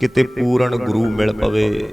ਕਿਤੇ ਪੂਰਨ ਗੁਰੂ ਮਿਲ ਪਵੇ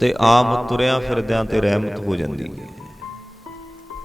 ਤੇ ਆਮ ਤੁਰਿਆਂ ਫਿਰਦਿਆਂ ਤੇ ਰਹਿਮਤ ਹੋ ਜਾਂਦੀ ਹੈ।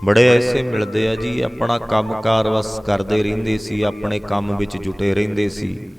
ਬੜੇ ਐਸੇ ਮਿਲਦੇ ਆ ਜੀ, ਆਪਣਾ ਕੰਮਕਾਰ ਵਸ ਕਰਦੇ ਰਹਿੰਦੇ ਸੀ, ਆਪਣੇ ਕੰਮ ਵਿੱਚ ਜੁਟੇ ਰਹਿੰਦੇ ਸੀ।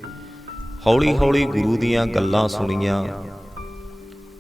ਹੌਲੀ ਹੌਲੀ ਗੁਰੂ ਦੀਆਂ ਗੱਲਾਂ ਸੁਣੀਆਂ।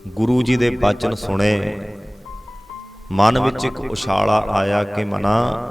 ਗੁਰੂ ਜੀ ਦੇ ਬਚਨ ਸੁਣੇ। ਮਨ ਵਿੱਚ ਇੱਕ ਉਛਾਲਾ ਆਇਆ ਕਿ ਮਨਾ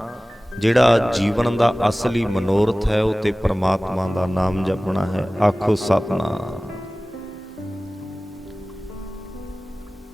ਜਿਹੜਾ ਜੀਵਨ ਦਾ ਅਸਲੀ ਮਨੋਰਥ ਹੈ, ਉਹ ਤੇ ਪ੍ਰਮਾਤਮਾ ਦਾ ਨਾਮ ਜਪਣਾ ਹੈ। ਆਖੋ ਸਤਨਾਮ।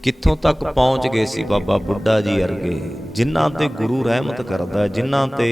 ਕਿੱਥੋਂ ਤੱਕ ਪਹੁੰਚ ਗਏ ਸੀ ਬਾਬਾ ਬੁੱਢਾ ਜੀ ਅਰਗੇ ਜਿਨ੍ਹਾਂ ਤੇ ਗੁਰੂ ਰਹਿਮਤ ਕਰਦਾ ਹੈ, ਜਿਨ੍ਹਾਂ ਤੇ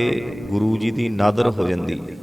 ਗੁਰੂ ਜੀ ਦੀ ਨਾਦਰ ਹੋ ਜਾਂਦੀ ਹੈ,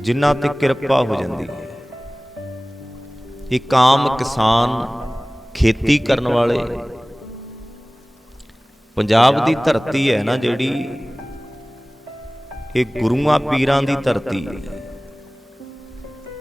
ਜਿਨ੍ਹਾਂ ਤੇ ਕਿਰਪਾ ਹੋ ਜਾਂਦੀ ਹੈ। ਇੱਕ ਆਮ ਕਿਸਾਨ ਖੇਤੀ ਕਰਨ ਵਾਲੇ, ਪੰਜਾਬ ਦੀ ਧਰਤੀ ਹੈ ਨਾ ਜਿਹੜੀ ਇਹ ਗੁਰੂਆਂ ਪੀਰਾਂ ਦੀ ਧਰਤੀ।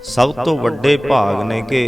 ਸਭ ਤੋਂ ਵੱਡੇ ਭਾਗ ਨੇ ਕਿ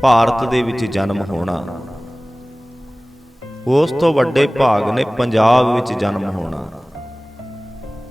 ਭਾਰਤ ਦੇ ਵਿੱਚ ਜਨਮ ਹੋਣਾ। ਉਸ ਤੋਂ ਵੱਡੇ ਭਾਗ ਨੇ ਪੰਜਾਬ ਵਿੱਚ ਜਨਮ ਹੋਣਾ।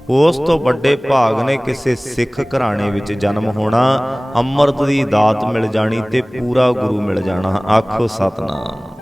ਉਸ ਤੋਂ ਵੱਡੇ ਭਾਗ ਨੇ ਕਿਸੇ ਸਿੱਖ ਘਰਾਣੇ ਵਿੱਚ ਜਨਮ ਹੋਣਾ। ਅੰਮ੍ਰਿਤ ਦੀ ਦਾਤ ਮਿਲ ਜਾਣੀ ਤੇ ਪੂਰਾ ਗੁਰੂ ਮਿਲ ਜਾਣਾ। ਆਖੋ ਸਤਨਾਮ।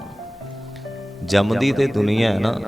ਜੰਮਦੀ ਤੇ ਦੁਨੀਆ ਹੈ ਨਾ।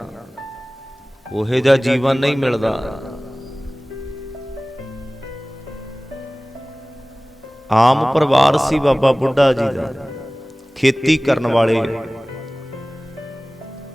ਉਹੇ ਜਿਹਾ ਜੀਵਨ ਨਹੀਂ ਮਿਲਦਾ। ਆਮ ਪਰਿਵਾਰ ਸੀ ਬਾਬਾ ਬੁੱਢਾ ਜੀ ਦਾ। ਖੇਤੀ ਕਰਨ ਵਾਲੇ।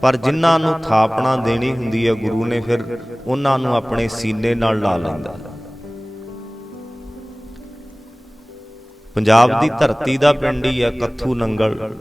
ਪਰ ਜਿਨ੍ਹਾਂ ਨੂੰ ਥਾਪਣਾ ਦੇਣੀ ਹੁੰਦੀ ਹੈ, ਗੁਰੂ ਨੇ ਫਿਰ ਉਹਨਾਂ ਨੂੰ ਆਪਣੇ ਸੀਨੇ ਨਾਲ ਲਾ ਲੈਂਦਾ। ਪੰਜਾਬ ਦੀ ਧਰਤੀ ਦਾ ਪਿੰਡ ਹੀ ਹੈ, ਕੱਥੂ ਨੰਗਲ।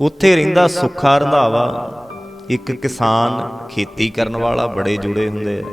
ਉੱਥੇ ਰਹਿੰਦਾ ਸੁੱਖਾ ਰੰਧਾਵਾ। ਇੱਕ ਕਿਸਾਨ ਖੇਤੀ ਕਰਨ ਵਾਲਾ ਬੜੇ ਜੁੜੇ ਹੁੰਦੇ ਆ।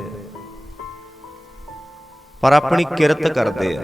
ਪਰ ਆਪਣੀ ਕਿਰਤ ਕਰਦੇ ਆ।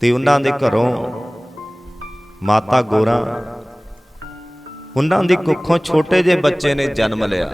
ਤੇ ਉਹਨਾਂ ਦੇ ਘਰੋਂ ਮਾਤਾ ਗੋਰਾ, ਉਹਨਾਂ ਦੀ ਕੁੱਖੋਂ ਛੋਟੇ ਜਿਹੇ ਬੱਚੇ ਨੇ ਜਨਮ ਲਿਆ।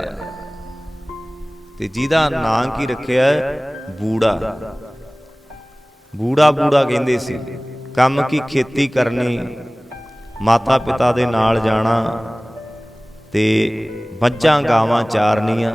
ਤੇ ਜਿਹਦਾ ਨਾਂ ਕੀ ਰੱਖਿਆ ਬੂੜਾ। ਬੂੜਾ ਬੂੜਾ ਕਹਿੰਦੇ ਸੀ, ਕੰਮ ਕੀ ਖੇਤੀ ਕਰਨੀ ਮਾਤਾ ਪਿਤਾ ਦੇ ਨਾਲ ਜਾਣਾ ਤੇ ਮੱਝਾਂ ਗਾਵਾਂ ਚਾਰਨੀਆਂ।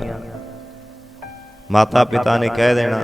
ਮਾਤਾ ਪਿਤਾ ਨੇ ਕਹਿ ਦੇਣਾ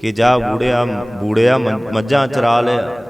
ਕਿ ਜਾ ਬੂੜਿਆ ਬੂੜਿਆ ਮੱਝਾਂ ਚਰਾ ਲਿਆ।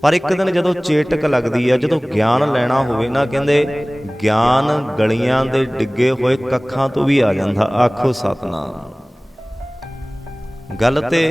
ਪਰ ਇੱਕ ਦਿਨ ਜਦੋਂ ਚੇਟਕ ਲੱਗਦੀ ਆ, ਜਦੋਂ ਗਿਆਨ ਲੈਣਾ ਹੋਵੇ ਨਾ, ਕਹਿੰਦੇ ਗਿਆਨ ਗਲੀਆਂ ਦੇ ਡਿੱਗੇ ਹੋਏ ਕੱਖਾਂ ਤੋਂ ਵੀ ਆ ਜਾਂਦਾ। ਆਖੋ ਸਤਨਾਮ। ਗੱਲ ਤੇ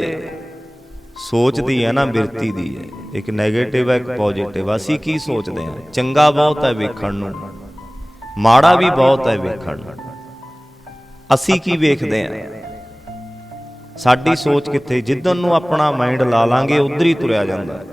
ਸੋਚ ਦੀ ਹੈ ਨਾ, ਬਿਰਤੀ ਦੀ। ਹੈ ਇੱਕ 네ਗੇਟਿਵ ਹੈ, ਇੱਕ ਪੋਜ਼ਿਟਿਵ ਅਸੀਂ ਕੀ ਸੋਚਦੇ ਹਾਂ? ਚੰਗਾ ਬਹੁਤ ਹੈ ਵੇਖਣ ਨੂੰ। ਮਾੜਾ ਵੀ ਬਹੁਤ ਹੈ ਵੇਖਣ ਨੂੰ। ਅਸੀਂ ਕੀ ਵੇਖਦੇ ਹਾਂ? ਸਾਡੀ ਸੋਚ ਕਿੱਥੇ? ਜਿੱਦਨ ਨੂੰ ਆਪਣਾ ਮਾਈਂਡ ਲਾ ਲਾਂਗੇ, ਉਧਰ ਹੀ ਤੁਰਿਆ ਜਾਂਦਾ।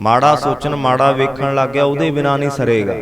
ਮਾੜਾ ਸੋਚਣ, ਮਾੜਾ ਵੇਖਣ ਲੱਗ ਗਿਆ, ਉਹਦੇ ਬਿਨਾ ਨਹੀਂ ਸਰੇਗਾ।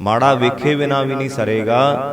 ਮਾੜਾ ਵੇਖੇ ਬਿਨਾ ਵੀ ਨਹੀਂ ਸਰੇਗਾ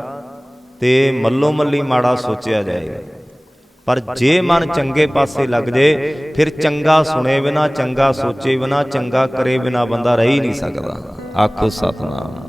ਤੇ ਮੱਲੋ ਮੱਲੀ ਮਾੜਾ ਸੋਚਿਆ ਜਾਏਗਾ। ਪਰ ਜੇ ਮਨ ਚੰਗੇ ਪਾਸੇ ਲੱਗ ਜੇ ਫਿਰ ਚੰਗਾ ਸੁਣੇ ਬਿਨਾ ਚੰਗਾ ਸੋਚੇ ਬਿਨਾ ਚੰਗਾ ਕਰੇ ਬਿਨਾ ਬੰਦਾ ਰਹਿ ਹੀ ਨਹੀਂ ਸਕਦਾ। ਆਖੋ ਸਤਨਾਮ।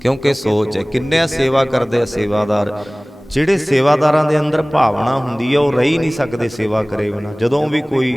ਕਿਉਂਕਿ ਸੋਚ ਹੈ ਕਿੰਨੇ ਸੇਵਾ ਕਰਦੇ ਆ ਸੇਵਾਦਾਰ। ਜਿਹੜੇ ਸੇਵਾਦਾਰਾਂ ਦੇ ਅੰਦਰ ਭਾਵਨਾ ਹੁੰਦੀ ਹੈ ਉਹ ਰਹਿ ਨਹੀਂ ਸਕਦੇ ਸੇਵਾ ਕਰੇ ਬਿਨਾ। ਜਦੋਂ ਵੀ ਕੋਈ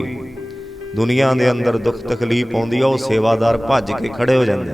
ਦੁਨੀਆ ਦੇ ਅੰਦਰ ਦੁੱਖ ਤਕਲੀਫ ਆਉਂਦੀ ਆ ਉਹ ਸੇਵਾਦਾਰ ਭੱਜ ਕੇ ਖੜੇ ਹੋ ਜਾਂਦੇ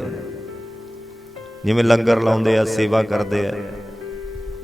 ਜਿਵੇਂ ਲੰਗਰ ਲਾਉਂਦੇ ਆ ਸੇਵਾ ਕਰਦੇ ਆ।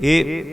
ਇਹ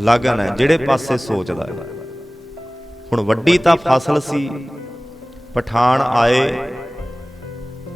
ਲਗਨ ਹੈ ਜਿਹੜੇ ਪਾਸੇ ਸੋਚਦਾ ਹੈ। ਹੁਣ ਵੱਡੀ ਤਾਂ ਫਸਲ ਸੀ ਪਠਾਨ ਆਏ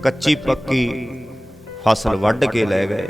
ਕੱਚੀ ਪੱਕੀ ਫਸਲ ਵੱਢ ਕੇ ਲੈ ਗਏ।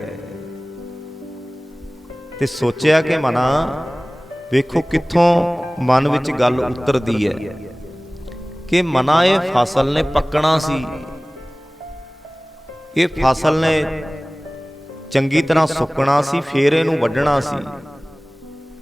ਤੇ ਸੋਚਿਆ ਕਿ ਮਨਾ ਵੇਖੋ ਕਿੱਥੋਂ ਮਨ ਵਿੱਚ ਗੱਲ ਉਤਰਦੀ ਹੈ। ਕਿ ਮਨਾ ਇਹ ਫਸਲ ਨੇ ਪੱਕਣਾ ਸੀ। ਇਹ ਫਸਲ ਨੇ ਚੰਗੀ ਤਰ੍ਹਾਂ ਸੁੱਕਣਾ ਸੀ ਫੇਰ ਇਹਨੂੰ ਵੱਢਣਾ ਸੀ।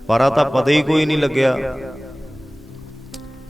ਪਰ ਤਾਂ ਪਤਾ ਹੀ ਕੋਈ ਨਹੀਂ ਲੱਗਿਆ।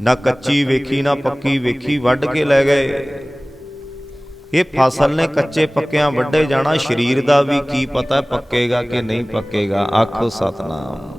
ਨਾ ਕੱਚੀ ਵੇਖੀ, ਨਾ ਪੱਕੀ ਵੇਖੀ, ਵੱਢ ਕੇ ਲੈ ਗਏ। ਇਹ ਫਸਲ ਨੇ ਕੱਚੇ ਪੱਕਿਆਂ ਵੱਢੇ ਜਾਣਾ, ਸਰੀਰ ਦਾ ਵੀ ਕੀ ਪਤਾ ਪੱਕੇਗਾ ਕਿ ਨਹੀਂ ਪੱਕੇਗਾ, ਆਖੋ ਸਤਨਾਮ।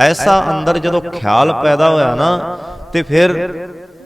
ਐਸਾ ਅੰਦਰ ਜਦੋਂ ਖਿਆਲ ਪੈਦਾ ਹੋਇਆ ਨਾ, ਤੇ ਫਿਰ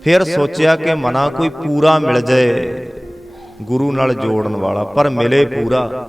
ਫਿਰ ਸੋਚਿਆ ਕਿ ਮਨਾ ਕੋਈ ਪੂਰਾ ਮਿਲ ਜਾਏ, ਗੁਰੂ ਨਾਲ ਜੋੜਨ ਵਾਲਾ, ਪਰ ਮਿਲੇ ਪੂਰਾ।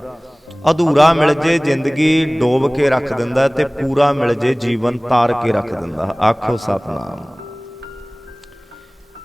ਅਧੂਰਾ ਮਿਲ ਜੇ, ਜ਼ਿੰਦਗੀ ਡੋਬ ਕੇ ਰੱਖ ਦਿੰਦਾ ਤੇ ਪੂਰਾ ਮਿਲ ਜੇ, ਜੀਵਨ ਤਾਰ ਕੇ ਰੱਖ ਦਿੰਦਾ ਆਖੋ ਸਤਨਾਮ।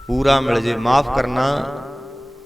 ਪੂਰਾ ਮਿਲ ਜੇ, ਮਾਫ ਕਰਨਾ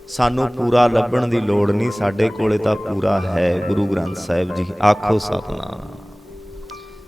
ਸਾਨੂੰ ਪੂਰਾ ਲੱਭਣ ਦੀ ਲੋੜ ਨਹੀਂ, ਸਾਡੇ ਕੋਲੇ ਤਾਂ ਪੂਰਾ ਹੈ, ਗੁਰੂ ਗ੍ਰੰਥ ਸਾਹਿਬ ਜੀ। ਆਖੋ ਸਤਨਾਮ।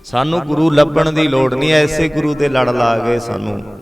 ਸਾਨੂੰ ਗੁਰੂ ਲੱਭਣ ਦੀ ਲੋੜ ਨਹੀਂ, ਐਸੇ ਗੁਰੂ ਦੇ ਲੜ ਲਾ ਗਏ ਸਾਨੂੰ।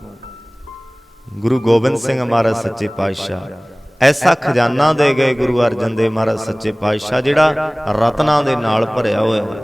ਗੁਰੂ ਗੋਬਿੰਦ ਸਿੰਘ ਮਹਾਰਾਜ ਸੱਚੇ ਪਾਤਸ਼ਾਹ। ਐਸਾ ਖਜ਼ਾਨਾ ਦੇ ਗਏ ਗੁਰੂ ਅਰਜਨ ਦੇਵ ਮਹਾਰਾਜ ਸੱਚੇ ਪਾਤਸ਼ਾਹ, ਜਿਹੜਾ ਰਤਨਾਂ ਦੇ ਨਾਲ ਭਰਿਆ ਹੋਇਆ ਹੈ।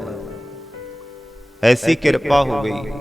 ਐਸੀ ਕਿਰਪਾ ਹੋ ਗਈ।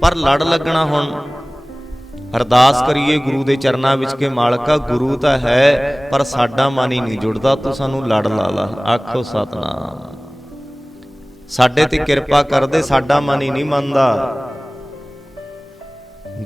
ਪਰ ਲੜ ਲੱਗਣਾ ਹੁਣ। ਅਰਦਾਸ ਕਰੀਏ ਗੁਰੂ ਦੇ ਚਰਨਾਂ ਵਿੱਚ ਕਿ ਮਾਲਕਾ, ਗੁਰੂ ਤਾਂ ਹੈ, ਪਰ ਸਾਡਾ ਮਨ ਹੀ ਨਹੀਂ ਜੁੜਦਾ। ਤੂੰ ਸਾਨੂੰ ਲੜ ਲਾ ਲਾ, ਆਖੋ ਸਤਨਾਮ। ਸਾਡੇ ਤੇ ਕਿਰਪਾ ਕਰਦੇ, ਸਾਡਾ ਮਨ ਹੀ ਨਹੀਂ ਮੰਨਦਾ।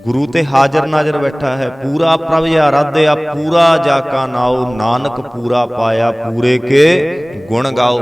ਗੁਰੂ ਤੇ ਹਾਜ਼ਰ ਨਾਜ਼ਰ ਬੈਠਾ ਹੈ। ਪੂਰਾ ਪ੍ਰਭ ਆਰਾਧਿਆ ਪੂਰਾ ਜਾ ਕਾ ਨਾਉ, ਨਾਨਕ ਪੂਰਾ ਪਾਇਆ ਪੂਰੇ ਕੇ ਗੁਣ ਗਾਓ।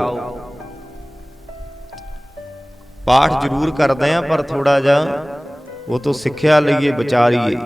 ਪਾਠ ਜ਼ਰੂਰ ਕਰਦੇ ਆ, ਪਰ ਥੋੜਾ ਜਿਹਾ ਉਹ ਤੋਂ ਸਿੱਖਿਆ ਲਈਏ, ਵਿਚਾਰੀਏ।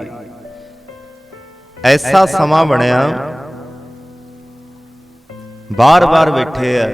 ਐਸਾ ਸਮਾਂ ਬਣਿਆ, ਬਾਰ-ਬਾਰ ਬੈਠੇ ਆ।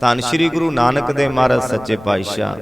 ਧੰਨ ਸ਼੍ਰੀ ਗੁਰੂ ਨਾਨਕ ਦੇ ਮਹਾਰਾਜ, ਸੱਚੇ ਪਾਤਸ਼ਾਹ।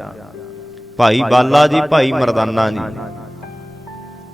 ਭਾਈ ਬਾਲਾ ਜੀ, ਭਾਈ ਮਰਦਾਨਾ ਜੀ।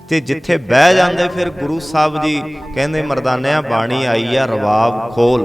ਤੇ ਜਿੱਥੇ ਬਹਿ ਜਾਂਦੇ ਫਿਰ ਗੁਰੂ ਸਾਹਿਬ ਜੀ ਕਹਿੰਦੇ ਮਰਦਾਨਿਆਂ ਬਾਣੀ ਆਈ ਆ ਰਵਾਬ ਖੋਲ।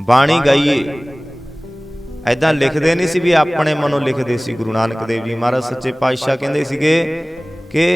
ਬਾਣੀ ਗਾਈਏ ਐਦਾਂ ਲਿਖਦੇ ਨਹੀਂ ਸੀ ਵੀ ਆਪਣੇ ਮਨੋਂ ਲਿਖਦੇ ਸੀ ਗੁਰੂ ਨਾਨਕ ਦੇਵ ਜੀ। ਮਹਾਰਾਜ ਸੱਚੇ ਪਾਤਸ਼ਾਹ ਕਹਿੰਦੇ ਸੀਗੇ ਕਿ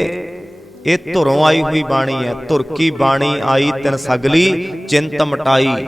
ਇਹ ਧੁਰੋਂ ਆਈ ਹੋਈ ਬਾਣੀ ਹੈ। ਧੁਰ ਕੀ ਬਾਣੀ ਆਈ ਤਿਨ ਸਗਲੀ, ਚਿੰਤ ਮਟਾਈ।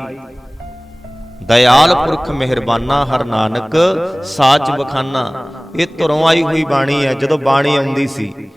ਦਇਆਲ ਪੁਰਖ ਮਿਹਰਬਾਨਾ, ਹਰ ਨਾਨਕ ਸਾਚ ਬਖਾਨਾ ਇਹ ਧੁਰੋਂ ਆਈ ਹੋਈ ਬਾਣੀ ਹੈ, ਜਦੋਂ ਬਾਣੀ ਆਉਂਦੀ ਸੀ।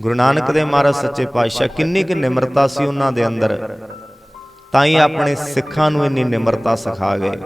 ਗੁਰੂ ਨਾਨਕ ਦੇ ਮਹਾਰਾਜ ਸੱਚੇ ਪਾਤਸ਼ਾਹ, ਕਿੰਨੀ ਕਿ ਨਿਮਰਤਾ ਸੀ ਉਹਨਾਂ ਦੇ ਅੰਦਰ। ਤਾਂ ਹੀ ਆਪਣੇ ਸਿੱਖਾਂ ਨੂੰ ਇੰਨੀ ਨਿਮਰਤਾ ਸਿਖਾ ਗਏ।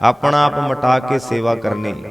ਆਪਣਾ ਆਪ ਮਟਾ ਕੇ ਸੇਵਾ ਕਰਨੀ।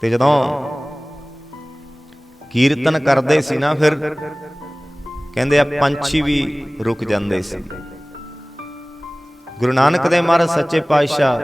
ਤੇ ਜਦੋਂ ਕੀਰਤਨ ਕਰਦੇ ਸੀ ਨਾ, ਫਿਰ ਕਹਿੰਦੇ ਆ ਪੰਛੀ ਵੀ ਰੁਕ ਜਾਂਦੇ ਸੀ। ਗੁਰੂ ਨਾਨਕ ਦੇ ਮਹਾਰਾਜ ਸੱਚੇ ਪਾਤਸ਼ਾਹ।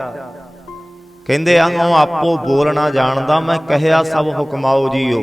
ਕਹਿੰਦੇ ਆ, ਉਹ ਆਪੋ ਬੋਲਣਾ ਜਾਣਦਾ, ਮੈਂ ਕਹਿਆ ਸਭ ਹੁਕਮਾਓ ਜੀਓ।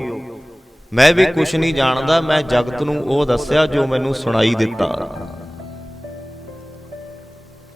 ਮੈਂ ਵੀ ਕੁਛ ਨਹੀਂ ਜਾਣਦਾ, ਮੈਂ ਜਗਤ ਨੂੰ ਉਹ ਦੱਸਿਆ ਜੋ ਮੈਨੂੰ ਸੁਣਾਈ ਦਿੱਤਾ।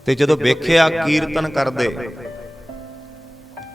ਤੇ ਜਦੋਂ ਵੇਖਿਆ ਕੀਰਤਨ ਕਰਦੇ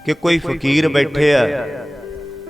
ਕਿ ਕੋਈ ਫਕੀਰ ਬੈਠੇ ਆ,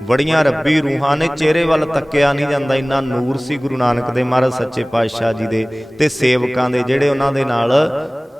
ਬੜੀਆਂ ਰੱਬੀ ਰੂਹਾਂ ਨੇ ਚਿਹਰੇ ਵੱਲ ਤੱਕਿਆ ਨਹੀਂ ਜਾਂਦਾ, ਇੰਨਾ ਨੂਰ ਸੀ ਗੁਰੂ ਨਾਨਕ ਦੇ ਮਹਾਰਾਜ ਸੱਚੇ ਪਾਤਸ਼ਾਹ ਜੀ ਦੇ ਤੇ ਸੇਵਕਾਂ ਦੇ, ਜਿਹੜੇ ਉਹਨਾਂ ਦੇ ਨਾਲ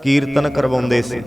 ਕੀਰਤਨ ਕਰਵਾਉਂਦੇ ਸੀ।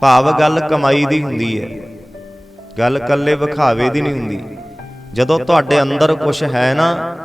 ਭਾਵ ਗੱਲ ਕਮਾਈ ਦੀ ਹੁੰਦੀ ਹੈ। ਗੱਲ ਕੱਲੇ ਵਿਖਾਵੇ ਦੀ ਨਹੀਂ ਹੁੰਦੀ। ਜਦੋਂ ਤੁਹਾਡੇ ਅੰਦਰ ਕੁਝ ਹੈ ਨਾ,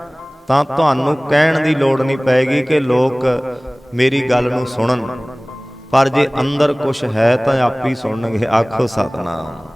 ਤਾਂ ਤੁਹਾਨੂੰ ਕਹਿਣ ਦੀ ਲੋੜ ਨਹੀਂ ਪੈਗੀ ਕਿ ਲੋਕ ਮੇਰੀ ਗੱਲ ਨੂੰ ਸੁਣਨ। ਪਰ ਜੇ ਅੰਦਰ ਕੁਝ ਹੈ, ਤਾਂ ਆਪ ਹੀ ਸੁਣਨਗੇ। ਆਖੋ ਸਤਨਾਮ।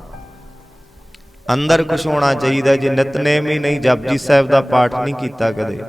ਅੰਦਰ ਕੁਝ ਹੋਣਾ ਚਾਹੀਦਾ ਜੇ ਨਿਤਨੇਮ ਹੀ ਨਹੀਂ, ਜਪਜੀ ਸਾਹਿਬ ਦਾ ਪਾਠ ਨਹੀਂ ਕੀਤਾ ਕਦੇ।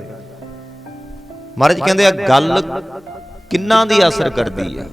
ਮਹਾਰਾਜ ਕਹਿੰਦੇ ਆ, ਗੱਲ ਕਿੰਨਾ ਦੀ ਅਸਰ ਕਰਦੀ ਹੈ?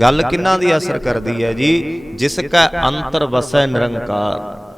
ਗੱਲ ਕਿੰਨਾ ਦੀ ਅਸਰ ਕਰਦੀ ਹੈ ਜੀ? ਜਿਸ ਕਾ ਅੰਤਰ ਵਸੈ ਨਿਰੰਕਾਰ।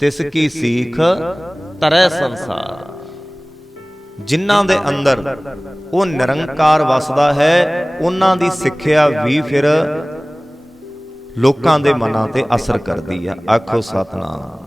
ਤਿਸ ਕੀ ਸੀਖ ਤਰੈ ਸੰਸਾਰ। ਜਿਨ੍ਹਾਂ ਦੇ ਅੰਦਰ ਉਹ ਨਿਰੰਕਾਰ ਵਸਦਾ ਹੈ ਉਹਨਾਂ ਦੀ ਸਿੱਖਿਆ ਵੀ ਫਿਰ ਲੋਕਾਂ ਦੇ ਮਨਾਂ ਤੇ ਅਸਰ ਕਰਦੀ ਆ ਆਖੋ ਸਤਨਾਮ।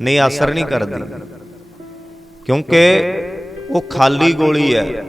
ਨਹੀਂ ਅਸਰ ਨਹੀਂ ਕਰਦੀ। ਕਿਉਂਕਿ ਉਹ ਖਾਲੀ ਗੋਲੀ ਹੈ।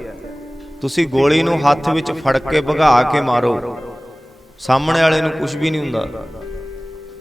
ਤੁਸੀਂ ਗੋਲੀ ਨੂੰ ਹੱਥ ਵਿੱਚ ਫੜ ਕੇ ਭਗਾ ਕੇ ਮਾਰੋ। ਸਾਹਮਣੇ ਵਾਲੇ ਨੂੰ ਕੁਝ ਵੀ ਨਹੀਂ ਹੁੰਦਾ।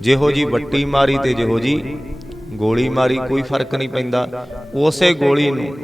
ਜਿਹੋ ਜੀ ਵੱਟੀ ਮਾਰੀ ਤੇ ਜਿਹੋ ਜੀ ਗੋਲੀ ਮਾਰੀ, ਕੋਈ ਫ਼ਰਕ ਨਹੀਂ ਪੈਂਦਾ। ਉਸੇ ਗੋਲੀ ਨੂੰ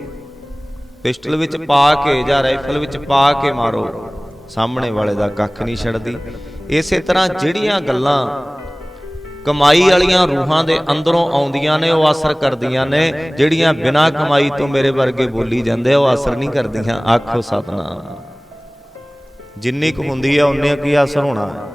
ਪਿਸਟਲ ਵਿੱਚ ਪਾ ਕੇ ਜਾਂ ਰਾਈਫਲ ਵਿੱਚ ਪਾ ਕੇ ਮਾਰੋ। ਸਾਹਮਣੇ ਵਾਲੇ ਦਾ ਕੱਖ ਨਹੀਂ ਛੱਡਦੀ। ਇਸੇ ਤਰ੍ਹਾਂ ਜਿਹੜੀਆਂ ਗੱਲਾਂ ਕਮਾਈ ਵਾਲੀਆਂ ਰੂਹਾਂ ਦੇ ਅੰਦਰੋਂ ਆਉਂਦੀਆਂ ਨੇ, ਉਹ ਅਸਰ ਕਰਦੀਆਂ ਨੇ। ਜਿਹੜੀਆਂ ਬਿਨਾਂ ਕਮਾਈ ਤੋਂ ਮੇਰੇ ਵਰਗੇ ਬੋਲੀ ਜਾਂਦੇ ਉਹ ਅਸਰ ਨਹੀਂ ਕਰਦੀਆਂ। ਆਖੋ ਸਤਨਾਮ। ਜਿੰਨੀ ਕੁ ਹੁੰਦੀ ਹੈ ਉਨੇ ਕੀ ਅਸਰ ਹੋਣਾ।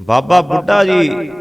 ਬਾਬਾ ਬੁੱਢਾ ਜੀ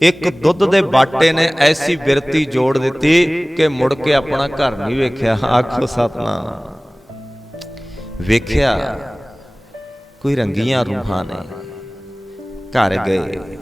ਇੱਕ ਦੁੱਧ ਦੇ ਬਾਟੇ ਨੇ ਐਸੀ ਬਿਰਤੀ ਜੋੜ ਦਿੱਤੀ ਕਿ ਮੁੜ ਕੇ ਆਪਣਾ ਘਰ ਨਹੀਂ ਵੇਖਿਆ। ਆਖੋ ਸਤਨਾਮ। ਵੇਖਿਆ, ਕੋਈ ਰੰਗੀਆਂ ਰੂਹਾਂ ਨੇ। ਘਰ ਗਏ।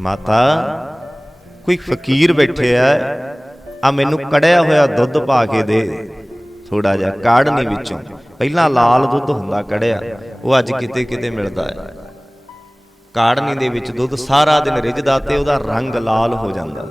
ਮਾਤਾ ਕੋਈ ਫਕੀਰ ਬੈਠੇ ਆ। ਆ ਮੈਨੂੰ ਕੜਿਆ ਹੋਇਆ ਦੁੱਧ ਪਾ ਕੇ ਦੇ। ਥੋੜਾ ਜਿਹਾ ਕਾੜਨੀ ਵਿੱਚੋਂ। ਪਹਿਲਾਂ ਲਾਲ ਦੁੱਧ ਹੁੰਦਾ ਕੜਿਆ। ਉਹ ਅੱਜ ਕਿਤੇ ਕਿਤੇ ਮਿਲਦਾ ਹੈ। ਕਾੜਨੀ ਦੇ ਵਿੱਚ ਦੁੱਧ ਸਾਰਾ ਦਿਨ ਰਿੱਝਦਾ ਤੇ ਉਹਦਾ ਰੰਗ ਲਾਲ ਹੋ ਜਾਂਦਾ।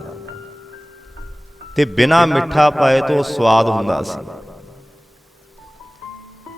ਤੇ ਬਿਨਾ ਮਿੱਠਾ ਪਾਏ ਤੋਂ ਸਵਾਦ ਹੁੰਦਾ ਸੀ।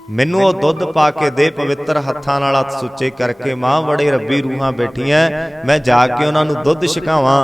ਮੈਨੂੰ ਉਹ ਦੁੱਧ ਪਾ ਕੇ ਦੇ ਪਵਿੱਤਰ ਹੱਥਾਂ ਨਾਲ ਹੱਥ ਸੁੱਚੇ ਕਰਕੇ ਮਾਂ ਬੜੇ ਰੱਬੀ ਰੂਹਾਂ ਬੈਠੀਆਂ ਮੈਂ ਜਾ ਕੇ ਉਹਨਾਂ ਨੂੰ ਦੁੱਧ ਛਕਾਵਾਂ।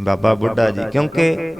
ਬਾਬਾ ਬੁੱਢਾ ਜੀ, ਕਿਉਂਕਿ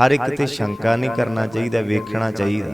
ਹਰ ਇੱਕ ਤੇ ਸ਼ੰਕਾ ਨਹੀਂ ਕਰਨਾ ਚਾਹੀਦਾ, ਵੇਖਣਾ ਚਾਹੀਦਾ।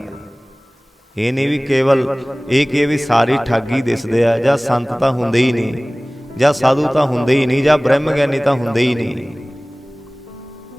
ਇਹ ਨਹੀਂ ਵੀ ਕੇਵਲ, ਇਹ ਕਿ ਵੀ ਸਾਰੀ ਠੱਗੀ ਦਿਸਦੇ ਆ, ਜਾਂ ਸੰਤ ਤਾਂ ਹੁੰਦੇ ਹੀ ਨਹੀਂ, ਜਾਂ ਸਾਧੂ ਤਾਂ ਹੁੰਦੇ ਹੀ ਨਹੀਂ, ਜਾਂ ਬ੍ਰਹਮ ਗਿਆਨੀ ਤਾਂ ਹੁੰਦੇ ਹੀ ਨਹੀਂ।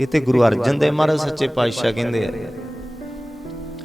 ਇਹ ਤੇ ਗੁਰੂ ਅਰਜਨ ਦੇਵ ਮਹਾਰਾਜ ਸੱਚੇ ਪਾਤਸ਼ਾਹ ਕਹਿੰਦੇ ਆ।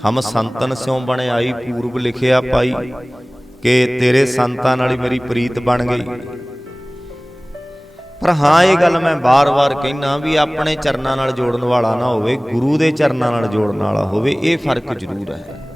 ਹਮ ਸੰਤਨ ਸਿਉ ਬਣ ਆਈ ਪੂਰਬ ਲਿਖਿਆ ਪਾਈ, ਕਿ ਤੇਰੇ ਸੰਤਾਂ ਨਾਲ ਹੀ ਮੇਰੀ ਪ੍ਰੀਤ ਬਣ ਗਈ। ਪਰ ਹਾਂ, ਇਹ ਗੱਲ ਮੈਂ ਬਾਰ-ਬਾਰ ਕਹਿਣਾ ਵੀ ਆਪਣੇ ਚਰਨਾਂ ਨਾਲ ਜੋੜਨ ਵਾਲਾ ਨਾ ਹੋਵੇ, ਗੁਰੂ ਦੇ ਚਰਨਾਂ ਨਾਲ ਜੋੜਨ ਵਾਲਾ ਹੋਵੇ, ਇਹ ਫ਼ਰਕ ਜ਼ਰੂਰ ਹੈ।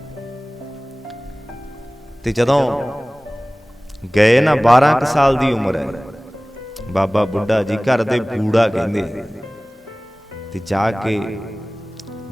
ਤੇ ਜਦੋਂ ਗਏ ਨਾ 12 ਕੁ ਸਾਲ ਦੀ ਉਮਰ ਹੈ, ਬਾਬਾ ਬੁੱਢਾ ਜੀ ਘਰ ਦੇ ਬੂੜਾ ਕਹਿੰਦੇ, ਤੇ ਜਾ ਕੇ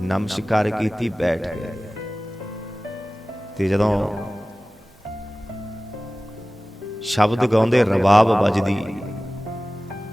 ਨਮਸਕਾਰ ਕੀਤੀ, ਬੈਠ ਗਏ। ਤੇ ਜਦੋਂ ਸ਼ਬਦ ਗਾਉਂਦੇ ਰਬਾਬ ਵੱਜਦੀ,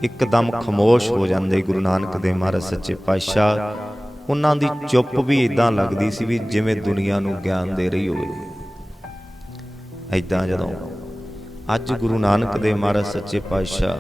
ਇੱਕਦਮ ਖਮੋਸ਼ ਹੋ ਜਾਂਦੇ ਗੁਰੂ ਨਾਨਕ ਦੇ ਮਹਾਰਾਜ ਸੱਚੇ ਪਾਤਸ਼ਾਹ। ਉਹਨਾਂ ਦੀ ਚੁੱਪ ਵੀ ਇਦਾਂ ਲੱਗਦੀ ਸੀ ਵੀ ਜਿਵੇਂ ਦੁਨੀਆ ਨੂੰ ਗਿਆਨ ਦੇ ਰਹੀ ਹੋਵੇ। ਐਦਾਂ ਜਦੋਂ ਅੱਜ ਗੁਰੂ ਨਾਨਕ ਦੇ ਮਹਾਰਾਜ ਸੱਚੇ ਪਾਤਸ਼ਾਹ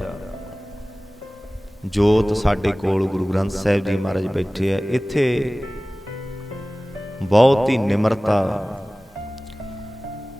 ਜੋਤ ਸਾਡੇ ਕੋਲ ਗੁਰੂ ਗ੍ਰੰਥ ਸਾਹਿਬ ਜੀ ਮਹਾਰਾਜ ਬੈਠੇ ਆ, ਇੱਥੇ ਬਹੁਤ ਹੀ ਨਿਮਰਤਾ,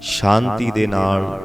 ਸ਼ਾਂਤੀ ਦੇ ਨਾਲ।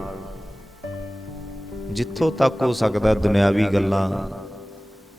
ਜਿੱਥੋਂ ਤੱਕ ਹੋ ਸਕਦਾ ਦੁਨਿਆਵੀ ਗੱਲਾਂ,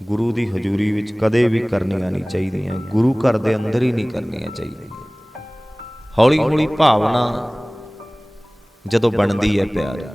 ਗੁਰੂ ਦੀ ਹਜ਼ੂਰੀ ਵਿੱਚ ਕਦੇ ਵੀ ਕਰਨੀਆਂ ਨਹੀਂ ਚਾਹੀਦੀਆਂ। ਗੁਰੂ ਘਰ ਦੇ ਅੰਦਰ ਹੀ ਨਹੀਂ ਕਰਨੀਆਂ ਚਾਹੀਦੀਆਂ। ਹੌਲੀ ਹੌਲੀ ਭਾਵਨਾ ਜਦੋਂ ਬਣਦੀ ਹੈ ਪਿਆਰ।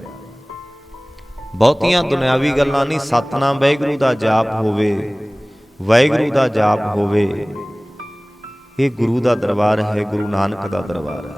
ਬਹੁਤੀਆਂ ਦੁਨਿਆਵੀ ਗੱਲਾਂ ਨਹੀਂ, ਸਤਨਾਮ ਵਾਹਿਗੁਰੂ ਦਾ ਜਾਪ ਹੋਵੇ ਵਾਹਿਗੁਰੂ ਦਾ ਜਾਪ ਹੋਵੇ। ਇਹ ਗੁਰੂ ਦਾ ਦਰਬਾਰ ਹੈ, ਗੁਰੂ ਨਾਨਕ ਦਾ ਦਰਬਾਰ ਹੈ।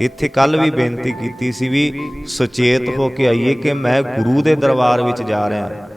ਇੱਥੇ ਕੱਲ ਵੀ ਬੇਨਤੀ ਕੀਤੀ ਸੀ ਵੀ ਸੁਚੇਤ ਹੋ ਕੇ ਆਈਏ ਕਿ ਮੈਂ ਗੁਰੂ ਦੇ ਦਰਬਾਰ ਵਿੱਚ ਜਾ ਰਿਹਾ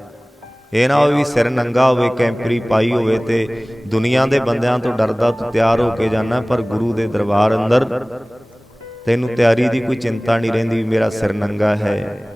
ਇਹ ਨਾ ਹੋਵੇ ਵੀ ਸਿਰ ਨੰਗਾ ਹੋਵੇ, ਕੈਂਪਰੀ ਪਾਈ ਹੋਵੇ ਤੇ ਦੁਨੀਆ ਦੇ ਬੰਦਿਆਂ ਤੋਂ ਡਰਦਾ ਤੂੰ ਤਿਆਰ ਹੋ ਕੇ ਜਾਣਾ ਪਰ ਗੁਰੂ ਦੇ ਦਰਬਾਰ ਅੰਦਰ ਤੈਨੂੰ ਤਿਆਰੀ ਦੀ ਕੋਈ ਚਿੰਤਾ ਨਹੀਂ ਰਹਿੰਦੀ ਵੀ ਮੇਰਾ ਸਿਰ ਨੰਗਾ ਹੈ।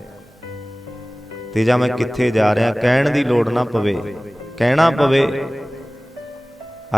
ਤੇ ਜਾਂ ਮੈਂ ਕਿੱਥੇ ਜਾ ਰਿਹਾ, ਕਹਿਣ ਦੀ ਲੋੜ ਨਾ ਪਵੇ, ਕਹਿਣਾ ਪਵੇ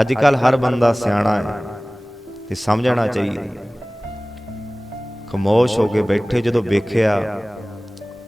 ਅੱਜ ਕੱਲ ਹਰ ਬੰਦਾ ਸਿਆਣਾ ਹੈ ਤੇ ਸਮਝਣਾ ਚਾਹੀਦਾ ਖਮੋਸ਼ ਹੋ ਕੇ ਬੈਠੇ ਜਦੋਂ ਵੇਖਿਆ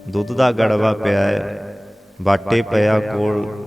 ਦੁੱਧ ਦਾ ਗੜਵਾ ਪਿਆ ਹੈ ਬਾਟੇ ਪਿਆ ਕੋਲ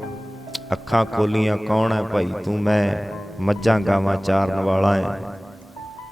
ਅੱਖਾਂ ਖੋਲੀਆਂ ਕੌਣ ਹੈ ਭਾਈ ਤੂੰ ਮੈਂ ਮੱਝਾਂ ਗਾਵਾਂ ਚਾਰਨ ਵਾਲਾ ਹੈ।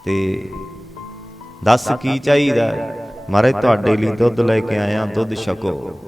ਤੇ ਦੱਸ ਕੀ ਚਾਹੀਦਾ ਮਾਰੇ ਤੁਹਾਡੇ ਲਈ ਦੁੱਧ ਲੈ ਕੇ ਆਇਆ ਦੁੱਧ ਛਕੋ।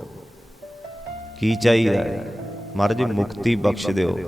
ਕੀ ਚਾਹੀਦਾ ਮਹਾਰਾਜ ਮੁਕਤੀ ਬਖਸ਼ ਦਿਓ।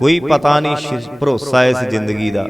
ਕੋਈ ਪਤਾ ਨਹੀਂ ਭਰੋਸਾ ਇਸ ਜ਼ਿੰਦਗੀ ਦਾ।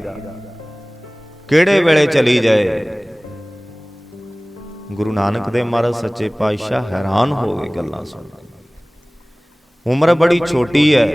ਕਿਹੜੇ ਵੇਲੇ ਚਲੀ ਜਾਏ? ਗੁਰੂ ਨਾਨਕ ਦੇਵ ਮਹਾਰਾਜ ਸੱਚੇ ਪਾਤਸ਼ਾਹ ਹੈਰਾਨ ਹੋ ਗਏ ਗੱਲਾਂ ਸੁਣ ਕੇ ਉਮਰ ਬੜੀ ਛੋਟੀ ਹੈ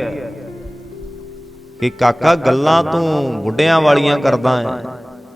ਕਿ ਕਾਕਾ ਗੱਲਾਂ ਤੂੰ ਬੁੱਢਿਆਂ ਵਾਲੀਆਂ ਕਰਦਾ ਹੈ।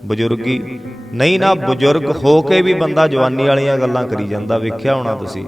ਬਜ਼ੁਰਗੀ ਨਹੀਂ ਨਾ ਬਜ਼ੁਰਗ ਹੋ ਕੇ ਵੀ ਬੰਦਾ ਜਵਾਨੀ ਵਾਲੀਆਂ ਗੱਲਾਂ ਕਰੀ ਜਾਂਦਾ ਵੇਖਿਆ ਹੋਣਾ ਤੁਸੀਂ।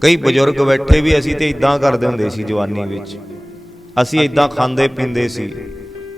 ਕਈ ਬਜ਼ੁਰਗ ਬੈਠੇ ਵੀ ਅਸੀਂ ਤੇ ਇਦਾਂ ਕਰਦੇ ਹੁੰਦੇ ਸੀ ਜਵਾਨੀ ਵਿੱਚ। ਅਸੀਂ ਇਦਾਂ ਖਾਂਦੇ ਪੀਂਦੇ ਸੀ।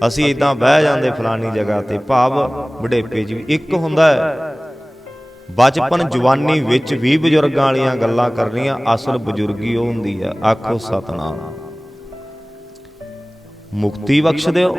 ਅਸੀਂ ਇਦਾਂ ਬਹਿ ਜਾਂਦੇ ਫਲਾਨੀ ਜਗ੍ਹਾ ਤੇ ਭਾਵ ਬੁਢੇਪੇ ਵੀ ਇੱਕ ਹੁੰਦਾ ਹੈ। ਬਚਪਨ ਜਵਾਨੀ ਵਿੱਚ ਵੀ ਬਜ਼ੁਰਗਾਂ ਵਾਲੀਆਂ ਗੱਲਾਂ ਕਰਨੀਆਂ ਅਸਲ ਬਜ਼ੁਰਗੀ ਉਹ ਹੁੰਦੀ ਹੈ। ਆਖੋ ਸਤਨਾਮ। ਮੁਕਤੀ ਬਖਸ਼ ਦਿਓ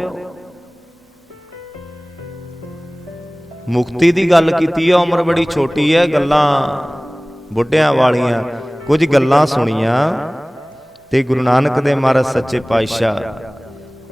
ਮੁਕਤੀ ਦੀ ਗੱਲ ਕੀਤੀ ਹੈ ਉਮਰ ਬੜੀ ਛੋਟੀ ਹੈ ਗੱਲਾਂ ਬੁੱਢਿਆਂ ਵਾਲੀਆਂ। ਕੁਝ ਗੱਲਾਂ ਸੁਣੀਆਂ। ਤੇ ਗੁਰੂ ਨਾਨਕ ਦੇ ਮਹਾਰਾਜ ਸੱਚੇ ਪਾਤਸ਼ਾਹ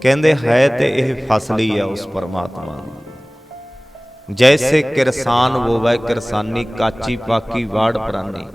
ਕਹਿੰਦੇ ਹੈ ਤੇ ਇਹ ਫਸਲੀ ਹੈ ਉਸ ਪਰਮਾਤਮਾ ਦੀ। ਜੈਸੇ ਕਿਰਸਾਨ ਹੋਵੇ ਕਿਰਸਾਨੀ ਕਾਚੀ ਪਾਕੀ ਵਾੜ ਪ੍ਰਾਨੀ।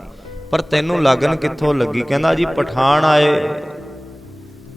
ਪਰ ਤੈਨੂੰ ਲਗਨ ਕਿੱਥੋਂ ਲੱਗੀ? ਕਹਿੰਦਾ ਜੀ, ਪਠਾਨ ਆਏ,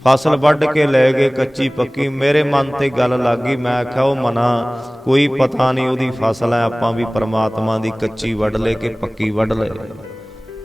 ਫਸਲ ਵੱਢ ਕੇ ਲੈ ਗਏ, ਕੱਚੀ ਪੱਕੀ। ਮੇਰੇ ਮਨ ਤੇ ਗੱਲ ਲੱਗ ਗਈ, ਮੈਂ ਆਖਿਆ, ਉਹ ਮਨਾ, ਕੋਈ ਪਤਾ ਨਹੀਂ ਉਹਦੀ ਫਸਲ ਹੈ, ਆਪਾਂ ਵੀ ਪਰਮਾਤਮਾ ਦੀ ਕੱਚੀ ਵੱਢ ਲੈ ਕੇ ਪੱਕੀ ਵੱਢ ਲੈ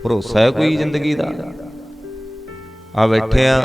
ਭਰੋਸਾ ਹੈ ਕੋਈ ਜ਼ਿੰਦਗੀ ਦਾ? ਆ ਬੈਠੇ ਆ।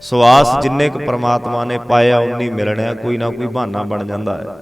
ਸਵਾਸ ਜਿੰਨੇ ਕੁ ਪ੍ਰਮਾਤਮਾ ਨੇ ਪਾਇਆ ਉਨੀ ਮਿਲਣਿਆ ਕੋਈ ਨਾ ਕੋਈ ਬਹਾਨਾ ਬਣ ਜਾਂਦਾ ਹੈ।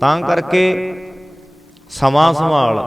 ਤਾਂ ਕਰਕੇ ਸਮਾਂ ਸੰਭਾਲ,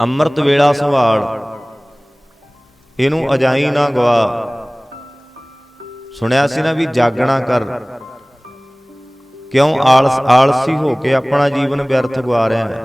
ਅੰਮ੍ਰਿਤ ਵੇਲਾ ਸੰਭਾਲ, ਇਹਨੂੰ ਅਜਾਈ ਨਾ ਗਵਾ। ਸੁਣਿਆ ਸੀ ਨਾ ਵੀ ਜਾਗਣਾ ਕਰ। ਕਿਉਂ ਆਲਸ ਆਲਸੀ ਹੋ ਕੇ ਆਪਣਾ ਜੀਵਨ ਵਿਅਰਥ ਗਵਾ ਰਿਹਾ ਹੈ?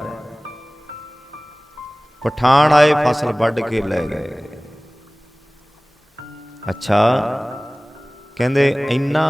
ਪਠਾਨ ਆਏ ਫਸਲ ਵੱਢ ਕੇ ਲੈ ਗਏ। ਅੱਛਾ। ਕਹਿੰਦੇ ਇੰਨਾ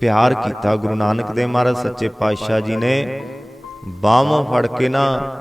ਪਿਆਰ ਕੀਤਾ ਗੁਰੂ ਨਾਨਕ ਦੇਵ ਮਹਾਰਾਜ ਸੱਚੇ ਪਾਤਸ਼ਾਹ ਜੀ ਨੇ ਬਾਹੋਂ ਫੜ ਕੇ ਨਾ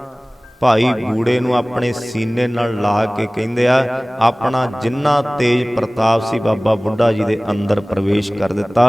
ਭਾਈ ਬੂੜੇ ਨੂੰ ਆਪਣੇ ਸੀਨੇ ਨਾਲ ਲਾ ਕੇ ਕਹਿੰਦੇ ਆ, ਆਪਣਾ ਜਿੰਨਾ ਤੇਜ ਪ੍ਰਤਾਪ ਸੀ ਬਾਬਾ ਬੁੱਢਾ ਜੀ ਦੇ ਅੰਦਰ ਪ੍ਰਵੇਸ਼ ਕਰ ਦਿੱਤਾ।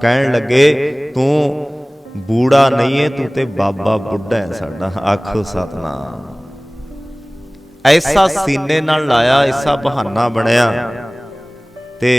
ਕਹਿਣ ਲੱਗੇ, ਤੂੰ ਬੂੜਾ ਨਹੀਂ ਏ, ਤੂੰ ਤੇ ਬਾਬਾ ਬੁੱਢਾ ਹੈ ਸਾਡਾ। ਆਖੋ ਸਤਨਾਮ। ਐਸਾ ਸੀਨੇ ਨਾਲ ਲਾਇਆ, ਐਸਾ ਬਹਾਨਾ ਬਣਿਆ। ਤੇ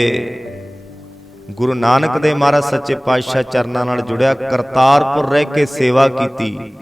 ਗੁਰੂ ਨਾਨਕ ਦੇ ਮਹਾਰਾਜ ਸੱਚੇ ਪਾਤਸ਼ਾਹ ਚਰਨਾਂ ਨਾਲ ਜੁੜਿਆ, ਕਰਤਾਰਪੁਰ ਰਹਿ ਕੇ ਸੇਵਾ ਕੀਤੀ,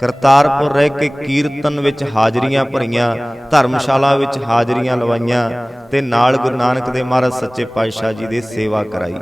ਕਰਤਾਰਪੁਰ ਰਹਿ ਕੇ ਕੀਰਤਨ ਵਿੱਚ ਹਾਜ਼ਰੀਆਂ ਭਰੀਆਂ, ਧਰਮਸ਼ਾਲਾ ਵਿੱਚ ਹਾਜ਼ਰੀਆਂ ਲਵਾਈਆਂ ਤੇ ਨਾਲ ਗੁਰੂ ਨਾਨਕ ਦੇ ਮਹਾਰਾਜ ਸੱਚੇ ਪਾਤਸ਼ਾਹ ਜੀ ਦੀ ਸੇਵਾ ਕਰਾਈ।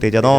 ਤੇ ਜਦੋਂ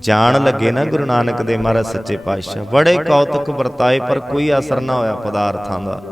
ਜਾਣ ਲੱਗੇ ਨਾ ਗੁਰੂ ਨਾਨਕ ਦੇ ਮਹਾਰਾਜ ਸੱਚੇ ਪਾਤਸ਼ਾਹ, ਬੜੇ ਕੌਤਕ ਵਰਤਾਏ ਪਰ ਕੋਈ ਅਸਰ ਨਾ ਹੋਇਆ ਪਦਾਰਥਾਂ ਦਾ।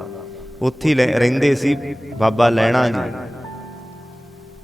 ਉੱਥੇ ਲੈ- ਰਹਿੰਦੇ ਸੀ ਬਾਬਾ ਲੈਣਾ ਜੀ।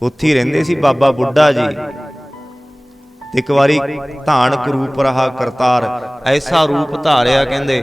ਉੱਥੇ ਰਹਿੰਦੇ ਸੀ ਬਾਬਾ ਬੁੱਢਾ ਜੀ। ਤੇ ਇੱਕ ਵਾਰੀ ਧਾਨਕ ਰੂਪ ਰਹਾ ਕਰਤਾਰ, ਐਸਾ ਰੂਪ ਧਾਰਿਆ ਕਹਿੰਦੇ,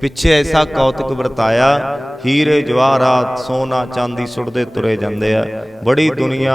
ਪਿੱਛੇ ਐਸਾ ਕੌਤਕ ਵਰਤਾਇਆ, ਹੀਰੇ ਜਵਾਹਰਾਤ ਸੋਨਾ ਚਾਂਦੀ ਸੁੱਟਦੇ ਤੁਰੇ ਜਾਂਦੇ ਆ। ਬੜੀ ਦੁਨੀਆ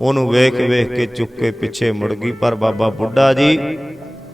ਉਹਨੂੰ ਵੇਖ ਵੇਖ ਕੇ ਚੁੱਕ ਕੇ ਪਿੱਛੇ ਮੁੜ ਗਈ, ਪਰ ਬਾਬਾ ਬੁੱਢਾ ਜੀ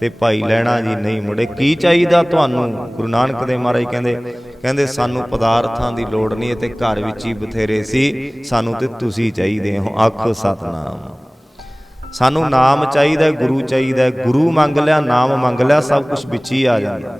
ਤੇ ਭਾਈ ਲੈਣਾ ਜੀ ਨਹੀਂ ਮੁੜੇ। ਕੀ ਚਾਹੀਦਾ ਤੁਹਾਨੂੰ? ਗੁਰੂ ਨਾਨਕ ਦੇ ਮਹਾਰਾਜ ਕਹਿੰਦੇ ਕਹਿੰਦੇ ਸਾਨੂੰ ਪਦਾਰਥਾਂ ਦੀ ਲੋੜ ਨਹੀਂ ਤੇ ਘਰ ਵਿੱਚ ਹੀ ਬਥੇਰੇ ਸੀ, ਸਾਨੂੰ ਤੇ ਤੁਸੀਂ ਚਾਹੀਦੇ ਹੋ, ਆਖੋ ਸਤਨਾਮ। ਸਾਨੂੰ ਨਾਮ ਚਾਹੀਦਾ, ਗੁਰੂ ਚਾਹੀਦਾ, ਗੁਰੂ ਮੰਗ ਲਿਆ, ਨਾਮ ਮੰਗ ਲਿਆ, ਸਭ ਕੁਝ ਵਿੱਚ ਹੀ ਆ ਜਾਂਦਾ।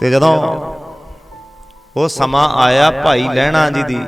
ਤੇ ਜਦੋਂ ਉਹ ਸਮਾਂ ਆਇਆ ਭਾਈ ਲੈਣਾ ਜੀ ਦੀ,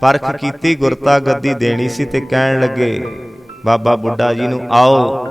ਪਰਖ ਕੀਤੀ, ਗੁਰਤਾ ਗੱਦੀ ਦੇਣੀ ਸੀ ਤੇ ਕਹਿਣ ਲੱਗੇ, ਬਾਬਾ ਬੁੱਢਾ ਜੀ ਨੂੰ ਆਓ।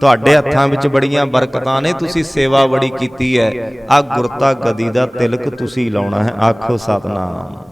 ਤੁਹਾਡੇ ਹੱਥਾਂ ਵਿੱਚ ਬੜੀਆਂ ਬਰਕਤਾਂ ਨੇ, ਤੁਸੀਂ ਸੇਵਾ ਬੜੀ ਕੀਤੀ ਹੈ। ਆ ਗੁਰਤਾ ਗਦੀ ਦਾ ਤਿਲਕ ਤੁਸੀਂ ਲਾਉਣਾ ਹੈ। ਆਖੋ ਸਤਨਾਮ।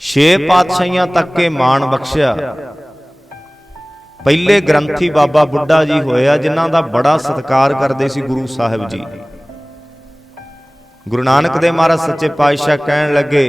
ਛੇ ਪਾਤਸ਼ਾਹੀਆਂ ਤੱਕ ਕੇ ਮਾਣ ਬਖਸ਼ਿਆ। ਪਹਿਲੇ ਗ੍ਰੰਥੀ ਬਾਬਾ ਬੁੱਢਾ ਜੀ ਹੋਇਆ, ਜਿਨ੍ਹਾਂ ਦਾ ਬੜਾ ਸਤਿਕਾਰ ਕਰਦੇ ਸੀ ਗੁਰੂ ਸਾਹਿਬ ਜੀ। ਗੁਰੂ ਨਾਨਕ ਦੇ ਮਹਾਰਾਜ ਸੱਚੇ ਪਾਤਸ਼ਾਹ ਕਹਿਣ ਲੱਗੇ,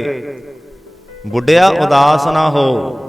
ਬੁੱਢਿਆ ਉਦਾਸ ਨਾ ਹੋ।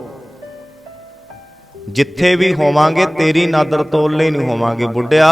ਜਿੱਥੇ ਵੀ ਹੋਵਾਂਗੇ, ਤੇਰੀ ਨਾਦਰ ਤੋਂ ਓਲੇ ਨਹੀਂ ਹੋਵਾਂਗੇ। ਬੁੱਢਿਆ,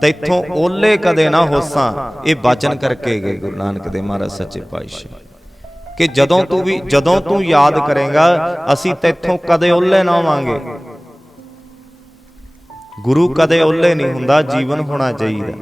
ਤੈਥੋਂ ਓਲੇ ਕਦੇ ਨਾ ਹੋਸਾਂ। ਇਹ ਬਚਨ ਕਰਕੇ ਗਏ ਗੁਰੂ ਨਾਨਕ ਦੇ ਮਹਾਰਾਜ ਸੱਚੇ ਪਾਤਸ਼ਾਹ। ਕਿ ਜਦੋਂ ਤੂੰ ਵੀ ਜਦੋਂ ਤੂੰ ਯਾਦ ਕਰੇਗਾ, ਅਸੀਂ ਤੈਥੋਂ ਕਦੇ ਓਲੇ ਨਾ ਹੋਵਾਂਗੇ। ਗੁਰੂ ਕਦੇ ਓਲੇ ਨਹੀਂ ਹੁੰਦਾ, ਜੀਵਨ ਹੋਣਾ ਚਾਹੀਦਾ।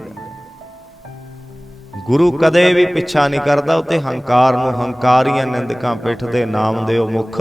ਗੁਰੂ ਕਦੇ ਵੀ ਪਿੱਛਾ ਨਹੀਂ ਕਰਦਾ ਉਤੇ ਹੰਕਾਰ ਨੂੰ ਹੰਕਾਰੀਆਂ ਨਿੰਦਕਾਂ ਪਿੱਠ ਦੇ ਨਾਮ ਦੇ ਉਹ ਮੁਖ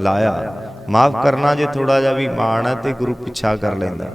ਲਾਇਆ। ਮਾਫ ਕਰਨਾ ਜੇ ਥੋੜਾ ਜਿਹਾ ਵੀ ਮਾਣ ਹੈ ਤੇ ਗੁਰੂ ਪਿੱਛਾ ਕਰ ਲੈਂਦਾ।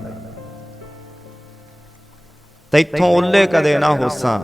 ਤੈਥੋਂ ਓਲੇ ਕਦੇ ਨਾ ਹੋਸਾਂ।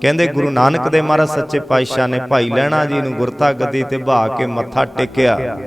ਕਹਿੰਦੇ ਗੁਰੂ ਨਾਨਕ ਦੇ ਮਹਾਰਾਜ ਸੱਚੇ ਪਾਤਸ਼ਾਹ ਨੇ ਭਾਈ ਲੈਣਾ ਜੀ ਨੂੰ ਗੁਰਤਾ ਗੱਦੀ ਤੇ ਬਹਾ ਕੇ ਮੱਥਾ ਟੇਕਿਆ।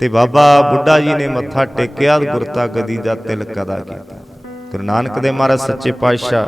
ਤੇ ਬਾਬਾ ਬੁੱਢਾ ਜੀ ਨੇ ਮੱਥਾ ਟੇਕਿਆ ਗੁਰਤਾ ਗੱਦੀ ਦਾ ਤਿਲਕ ਅਦਾ ਕੀਤਾ। ਗੁਰੂ ਨਾਨਕ ਦੇ ਮਹਾਰਾਜ ਸੱਚੇ ਪਾਤਸ਼ਾਹ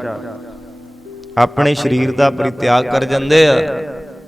ਆਪਣੇ ਸਰੀਰ ਦਾ ਪਰਿਤਿਆਗ ਕਰ ਜਾਂਦੇ ਆ।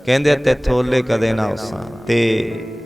ਕਹਿੰਦੇ ਤੇਥੋਂ ਓਲੇ ਕਦੇ ਨਾ ਹੋਸਾਂ। ਤੇ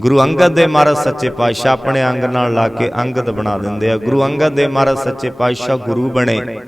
ਗੁਰੂ ਅੰਗਦ ਦੇ ਮਹਾਰਾਜ ਸੱਚੇ ਪਾਤਸ਼ਾਹ ਆਪਣੇ ਅੰਗ ਨਾਲ ਲਾ ਕੇ ਅੰਗਦ ਬਣਾ ਦਿੰਦੇ ਆ। ਗੁਰੂ ਅੰਗਦ ਦੇ ਮਹਾਰਾਜ ਸੱਚੇ ਪਾਤਸ਼ਾਹ ਗੁਰੂ ਬਣੇ।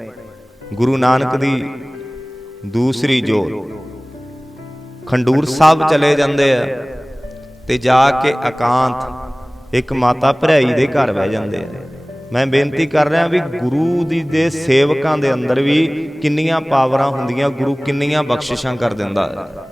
ਗੁਰੂ ਨਾਨਕ ਦੀ ਦੂਸਰੀ ਜੋਤ। ਖੰਡੂਰ ਸਾਹਿਬ ਚਲੇ ਜਾਂਦੇ ਆ ਤੇ ਜਾ ਕੇ ਇਕਾਂਤ, ਇੱਕ ਮਾਤਾ ਭਰਾਈ ਦੇ ਘਰ ਬਹਿ ਜਾਂਦੇ ਆ। ਮੈਂ ਬੇਨਤੀ ਕਰ ਰਿਹਾ ਵੀ ਗੁਰੂ ਦੀ ਦੇ ਸੇਵਕਾਂ ਦੇ ਅੰਦਰ ਵੀ ਕਿੰਨੀਆਂ ਪਾਵਰਾਂ ਹੁੰਦੀਆਂ, ਗੁਰੂ ਕਿੰਨੀਆਂ ਬਖਸ਼ਿਸ਼ਾਂ ਕਰ ਦਿੰਦਾ। ਹੈ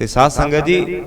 ਤੇ ਸਾਧ ਸੰਗਤ ਜੀ,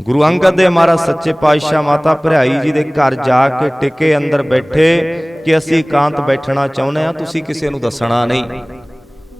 ਗੁਰੂ ਅੰਗਦ ਦੇ ਮਹਾਰਾਜ ਸੱਚੇ ਪਾਤਸ਼ਾਹ ਮਾਤਾ ਭਰਾਈ ਜੀ ਦੇ ਘਰ ਜਾ ਕੇ ਟਿਕੇ ਅੰਦਰ ਬੈਠੇ ਕਿ ਅਸੀਂ ਇਕਾਂਤ ਬੈਠਣਾ ਚਾਹੁੰਦੇ ਆ ਤੁਸੀਂ ਕਿਸੇ ਨੂੰ ਦੱਸਣਾ ਨਹੀਂ।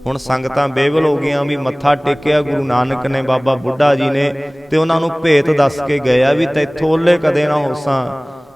ਹੁਣ ਸੰਗਤਾਂ ਬੇਵਲ ਹੋ ਗਈਆਂ ਵੀ ਮੱਥਾ ਟੇਕਿਆ ਗੁਰੂ ਨਾਨਕ ਨੇ, ਬਾਬਾ ਬੁੱਢਾ ਜੀ ਨੇ ਤੇ ਉਹਨਾਂ ਨੂੰ ਭੇਤ ਦੱਸ ਕੇ ਗਿਆ ਵੀ ਤੈਥੋਂ ਓਲੇ ਕਦੇ ਨਾ ਹੋਸਾਂ।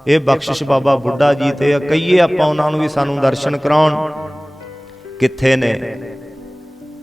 ਇਹ ਬਖਸ਼ਿਸ਼ ਬਾਬਾ ਬੁੱਢਾ ਜੀ ਤੇ ਆ। ਕਹੀਏ ਆਪਾਂ ਉਹਨਾਂ ਨੂੰ ਵੀ ਸਾਨੂੰ ਦਰਸ਼ਨ ਕਰਾਉਣ। ਕਿੱਥੇ ਨੇ?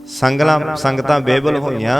ਸੰਗਲਾਂ, ਸੰਗਤਾਂ ਬੇਵਲ ਹੋਈਆਂ।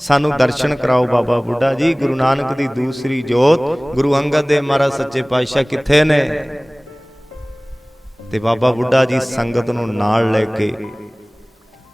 ਸਾਨੂੰ ਦਰਸ਼ਨ ਕਰਾਓ ਬਾਬਾ ਬੁੱਢਾ ਜੀ ਗੁਰੂ ਨਾਨਕ ਦੀ ਦੂਸਰੀ ਜੋਤ ਗੁਰੂ ਅੰਗਦ ਦੇ ਮਹਾਰਾਜ ਸੱਚੇ ਪਾਤਸ਼ਾਹ ਕਿੱਥੇ ਨੇ? ਤੇ ਬਾਬਾ ਬੁੱਢਾ ਜੀ ਸੰਗਤ ਨੂੰ ਨਾਲ ਲੈ ਕੇ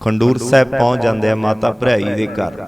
ਖੰਡੂਰ ਸਾਹਿਬ ਪਹੁੰਚ ਜਾਂਦੇ ਆ ਮਾਤਾ ਭਰਾਈ ਦੇ ਘਰ।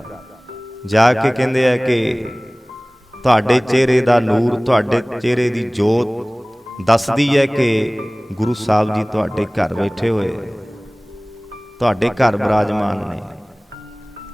ਜਾ ਕੇ ਕਹਿੰਦੇ ਆ ਕਿ ਤੁਹਾਡੇ ਚਿਹਰੇ ਦਾ ਨੂਰ ਤੁਹਾਡੇ ਚਿਹਰੇ ਦੀ ਜੋਤ ਦੱਸਦੀ ਹੈ ਕਿ ਗੁਰੂ ਸਾਹਿਬ ਜੀ ਤੁਹਾਡੇ ਘਰ ਬੈਠੇ ਹੋਏ ਤੁਹਾਡੇ ਘਰ ਬਿਰਾਜਮਾਨ ਨੇ।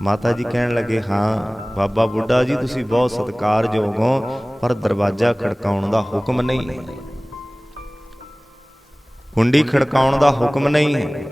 ਮਾਤਾ ਜੀ ਕਹਿਣ ਲੱਗੇ, ਹਾਂ, ਬਾਬਾ ਬੁੱਢਾ ਜੀ, ਤੁਸੀਂ ਬਹੁਤ ਸਤਿਕਾਰਯੋਗ ਹੋ, ਪਰ ਦਰਵਾਜ਼ਾ ਖੜਕਾਉਣ ਦਾ ਹੁਕਮ ਨਹੀਂ। ਹੈ ਕੁੰਡੀ ਖੜਕਾਉਣ ਦਾ ਹੁਕਮ ਨਹੀਂ। ਹੈ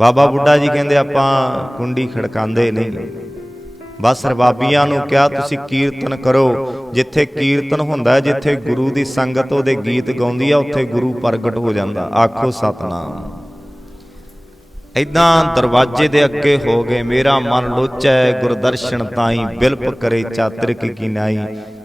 ਬਾਬਾ ਬੁੱਢਾ ਜੀ ਕਹਿੰਦੇ, ਆਪਾਂ ਕੁੰਡੀ ਖੜਕਾਉਂਦੇ ਨਹੀਂ। ਬਸ ਰਬਾਬੀਆਂ ਨੂੰ ਕਿਹਾ, ਤੁਸੀਂ ਕੀਰਤਨ ਕਰੋ। ਜਿੱਥੇ ਕੀਰਤਨ ਹੁੰਦਾ ਹੈ ਜਿੱਥੇ ਗੁਰੂ ਦੀ ਸੰਗਤ, ਉਹਦੇ ਗੀਤ ਗਾਉਂਦੀ ਆ, ਉੱਥੇ ਗੁਰੂ ਪ੍ਰਗਟ ਹੋ ਜਾਂਦਾ। ਆਖੋ ਸਤਨਾਮ। ਇਦਾਂ ਦਰਵਾਜ਼ੇ ਦੇ ਅੱਗੇ ਹੋ ਗਏ ਮੇਰਾ ਮਨ ਲੋਚੈ, ਗੁਰਦਰਸ਼ਨ ਤਾਈ ਬਿਲਪ ਕਰੇ, ਚਾਤਰਿਕ ਕੀ ਨਾਈ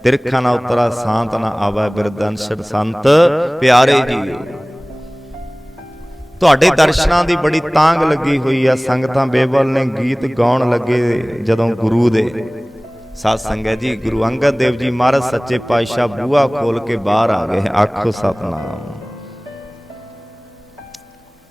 ਤਿਰਖਾ ਨਾ ਉਤਰਾ, ਸ਼ਾਂਤ ਨਾ ਆਵੈ ਬਿਰਦੰਸੜ ਸੰਤ। ਪਿਆਰੇ ਜੀਓ ਤੁਹਾਡੇ ਦਰਸ਼ਨਾਂ ਦੀ ਬੜੀ ਤਾਂਗ ਲੱਗੀ ਹੋਈ ਆ। ਸੰਗਤਾਂ ਬੇਬਲ ਨੇ ਗੀਤ ਗਾਉਣ ਲੱਗੇ ਜਦੋਂ ਗੁਰੂ ਦੇ। ਸਾਧ ਸੰਗਤ ਜੀ, ਗੁਰੂ ਅੰਗਦ ਦੇਵ ਜੀ ਮਹਾਰਾਜ, ਸੱਚੇ ਪਾਤਸ਼ਾਹ ਬੂਹਾ ਖੋਲ ਕੇ ਬਾਹਰ ਆ ਗਏ। ਆਖੋ ਸਤਨਾਮ।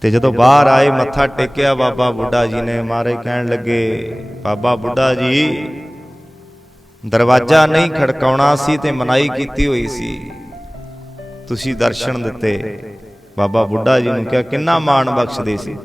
ਤੇ ਜਦੋਂ ਬਾਹਰ ਆਏ ਮੱਥਾ ਟੇਕਿਆ ਬਾਬਾ ਬੁੱਢਾ ਜੀ ਨੇ ਮਾਰੇ ਕਹਿਣ ਲੱਗੇ ਬਾਬਾ ਬੁੱਢਾ ਜੀ ਦਰਵਾਜ਼ਾ ਨਹੀਂ ਖੜਕਾਉਣਾ ਸੀ ਤੇ ਮਨਾਈ ਕੀਤੀ ਹੋਈ ਸੀ। ਤੁਸੀਂ ਦਰਸ਼ਨ ਦਿੱਤੇ। ਬਾਬਾ ਬੁੱਢਾ ਜੀ ਨੂੰ ਕਿਹਾ ਕਿੰਨਾ ਮਾਣ ਬਖਸ਼ਦੇ ਸੀ?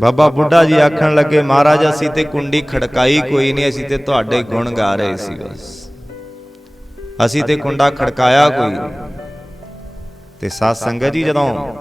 ਬਾਬਾ ਬੁੱਢਾ ਜੀ ਆਖਣ ਲੱਗੇ ਮਹਾਰਾਜ ਅਸੀਂ ਤੇ ਕੁੰਡੀ ਖੜਕਾਈ ਕੋਈ ਨਹੀਂ ਅਸੀਂ ਤੇ ਤੁਹਾਡੇ ਗੁਣ ਗਾ ਰਹੇ ਸੀ ਬਸ। ਅਸੀਂ ਤੇ ਕੁੰਡਾ ਖੜਕਾਇਆ ਕੋਈ। ਤੇ ਸਾਧ ਸੰਗਤ ਜੀ ਜਦੋਂ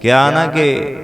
ਕਿਹਾ ਨਾ ਕਿ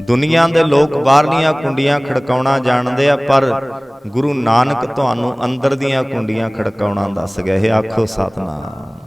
ਦੁਨੀਆ ਦੇ ਲੋਕ ਬਾਹਰਲੀਆਂ ਕੁੰਡੀਆਂ ਖੜਕਾਉਣਾ ਜਾਣਦੇ ਆ, ਪਰ ਗੁਰੂ ਨਾਨਕ ਤੁਹਾਨੂੰ ਅੰਦਰ ਦੀਆਂ ਕੁੰਡੀਆਂ ਖੜਕਾਉਣਾ ਦੱਸ ਗਏ ਆਖੋ ਸਤਨਾਮ।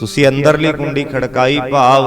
ਤੁਸੀਂ ਅੰਦਰਲੀ ਕੁੰਡੀ ਖੜਕਾਈ ਭਾਵ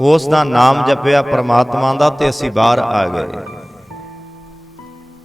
ਉਸ ਦਾ ਨਾਮ ਜਪਿਆ ਪ੍ਰਮਾਤਮਾ ਦਾ ਤੇ ਅਸੀਂ ਬਾਹਰ ਆ ਗਏ।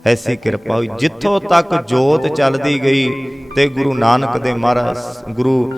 ਐਸੀ ਕਿਰਪਾ ਹੋਈ। ਜਿੱਥੋਂ ਤੱਕ ਜੋਤ ਚੱਲਦੀ ਗਈ ਤੇ ਗੁਰੂ ਨਾਨਕ ਦੇ ਮਹਾਰਾਜ, ਗੁਰੂ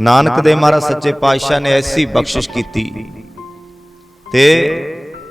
ਨਾਨਕ ਦੇ ਮਹਾਰਾਜ ਸੱਚੇ ਪਾਤਸ਼ਾਹ ਨੇ ਐਸੀ ਬਖਸ਼ਿਸ਼ ਕੀਤੀ ਤੇ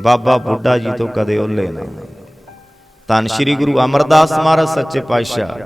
ਬਾਬਾ ਬੁੱਢਾ ਜੀ ਤੋਂ ਕਦੇ ਓਲੇ ਨਾ ਧੰਨ ਸ਼੍ਰੀ ਗੁਰੂ ਅਮਰਦਾਸ ਮਹਾਰਾਜ ਸੱਚੇ ਪਾਤਸ਼ਾਹ।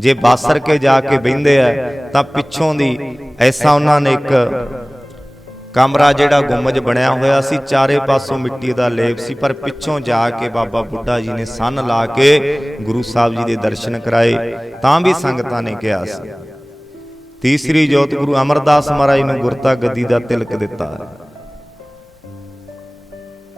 ਜੇ ਬਾਸਰ ਕੇ ਜਾ ਕੇ ਬਹਿੰਦੇ ਆ ਤਾਂ ਪਿੱਛੋਂ ਦੀ ਐਸਾ ਉਹਨਾਂ ਨੇ ਇੱਕ ਕਮਰਾ ਜਿਹੜਾ ਗੁੰਮਜ ਬਣਿਆ ਹੋਇਆ ਸੀ ਚਾਰੇ ਪਾਸੋਂ ਮਿੱਟੀ ਦਾ ਲੇਪ ਸੀ ਪਰ ਪਿੱਛੋਂ ਜਾ ਕੇ ਬਾਬਾ ਬੁੱਢਾ ਜੀ ਨੇ ਸੰਨ ਲਾ ਕੇ ਗੁਰੂ ਸਾਹਿਬ ਜੀ ਦੇ ਦਰਸ਼ਨ ਕਰਾਏ ਤਾਂ ਵੀ ਸੰਗਤਾਂ ਨੇ ਕਿਹਾ ਸੀ। ਤੀਸਰੀ ਜੋਤ ਗੁਰੂ ਅਮਰਦਾਸ ਮਹਾਰਾਜ ਨੂੰ ਗੁਰਤਾ ਗੱਦੀ ਦਾ ਤਿਲਕ ਦਿੱਤਾ।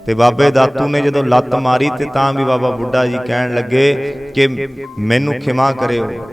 ਤੇ ਬਾਬੇ ਦਾਤੂ ਨੇ ਜਦੋਂ ਲੱਤ ਮਾਰੀ ਤੇ ਤਾਂ ਵੀ ਬਾਬਾ ਬੁੱਢਾ ਜੀ ਕਹਿਣ ਲੱਗੇ ਕਿ ਮੈਨੂੰ ਖਿਮਾ ਕਰਿਓ।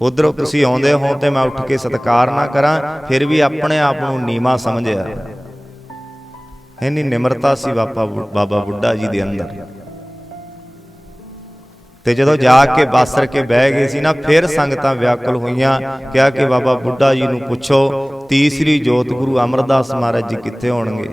ਉਧਰੋਂ ਤੁਸੀਂ ਆਉਂਦੇ ਹੋ ਤੇ ਮੈਂ ਉੱਠ ਕੇ ਸਤਿਕਾਰ ਨਾ ਕਰਾਂ, ਫਿਰ ਵੀ ਆਪਣੇ ਆਪ ਨੂੰ ਨੀਵਾ ਸਮਝਿਆ। ਇੰਨੀ ਨਿਮਰਤਾ ਸੀ ਬਾਬਾ ਬੁ- ਬਾਬਾ ਬੁੱਢਾ ਜੀ ਦੇ ਅੰਦਰ। ਤੇ ਜਦੋਂ ਜਾ ਕੇ ਬਾਸਰ ਕੇ ਬਹਿ ਗਏ ਸੀ ਨਾ ਫਿਰ ਸੰਗਤਾਂ ਵਿਆਕੁਲ ਹੋਈਆਂ ਕਿਹਾ ਕਿ ਬਾਬਾ ਬੁੱਢਾ ਜੀ ਨੂੰ ਪੁੱਛੋ ਤੀਸਰੀ ਜੋਤ ਗੁਰੂ ਅਮਰਦਾਸ ਮਹਾਰਾਜ ਜੀ ਕਿੱਥੇ ਹੋਣਗੇ?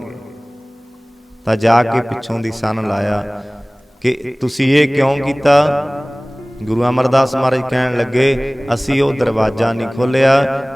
ਤਾਂ ਜਾ ਕੇ ਪਿੱਛੋਂ ਦੀ ਸੰਨ ਲਾਇਆ ਕਿ ਤੁਸੀਂ ਇਹ ਕਿਉਂ ਕੀਤਾ? ਗੁਰੂ ਅਮਰਦਾਸ ਮਹਾਰਾਜ ਕਹਿਣ ਲੱਗੇ ਅਸੀਂ ਉਹ ਦਰਵਾਜ਼ਾ ਨਹੀਂ ਖੋਲਿਆ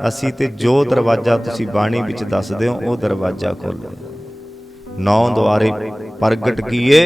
ਅਸੀਂ ਤੇ ਜੋ ਦਰਵਾਜ਼ਾ ਤੁਸੀਂ ਬਾਣੀ ਵਿੱਚ ਦੱਸਦੇ ਹੋ ਉਹ ਦਰਵਾਜ਼ਾ ਖੋਲਿਆ ਨੌ ਦੁਆਰੇ ਪ੍ਰਗਟ ਕੀਏ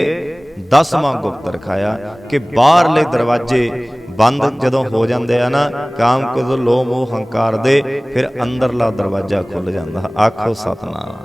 ਦਸਵਾਂ ਗੁਪਤ ਰਖਾਇਆ ਕਿ ਬਾਹਰਲੇ ਦਰਵਾਜ਼ੇ ਬੰਦ ਜਦੋਂ ਹੋ ਜਾਂਦੇ ਆ ਨਾ, ਕਾਮ ਕੋ ਲੋ ਮੋਹ ਹੰਕਾਰ ਦੇ, ਫਿਰ ਅੰਦਰਲਾ ਦਰਵਾਜ਼ਾ ਖੁੱਲ ਜਾਂਦਾ। ਆਖੋ ਸਤਨਾਮ।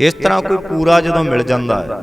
ਇਸ ਤਰ੍ਹਾਂ ਕੋਈ ਪੂਰਾ ਜਦੋਂ ਮਿਲ ਜਾਂਦਾ ਹੈ।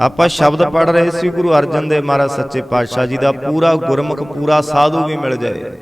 ਆਪਾਂ ਸ਼ਬਦ ਪੜ ਰਹੇ ਸੀ, ਗੁਰੂ ਅਰਜਨ ਦੇਵ ਮਹਾਰਾਜ ਸੱਚੇ ਪਾਤਸ਼ਾਹ ਜੀ ਦਾ ਪੂਰਾ ਗੁਰਮੁਖ, ਪੂਰਾ ਸਾਧੂ ਵੀ ਮਿਲ ਜਾਏ।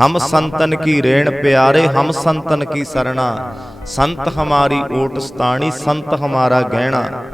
ਹਮ ਸੰਤਨ ਕੀ ਰੇਣ ਪਿਆਰੇ, ਹਮ ਸੰਤਨ ਕੀ ਸਰਣਾ, ਸੰਤ ਹਮਾਰੀ ਓਟ ਸਤਾਣੀ, ਸੰਤ ਹਮਾਰਾ ਗਹਿਣਾ।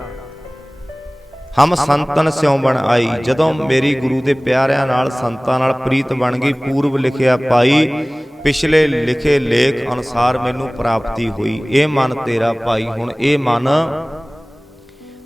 ਹਮ ਸੰਤਨ ਸਿਉ ਬਣ ਆਈ। ਜਦੋਂ ਮੇਰੀ ਗੁਰੂ ਦੇ ਪਿਆਰਿਆਂ ਨਾਲ ਸੰਤਾਂ ਨਾਲ ਪ੍ਰੀਤ ਬਣ ਗਈ ਪੂਰਬ ਲਿਖਿਆ ਪਾਈ ਪਿਛਲੇ ਲਿਖੇ ਲੇਖ ਅਨੁਸਾਰ ਮੈਨੂੰ ਪ੍ਰਾਪਤੀ ਹੋਈ। ਇਹ ਮਨ ਤੇਰਾ ਭਾਈ, ਹੁਣ ਇਹ ਮਨ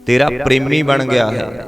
ਤੇਰਾ ਪ੍ਰੇਮੀ ਬਣ ਗਿਆ ਹੈ।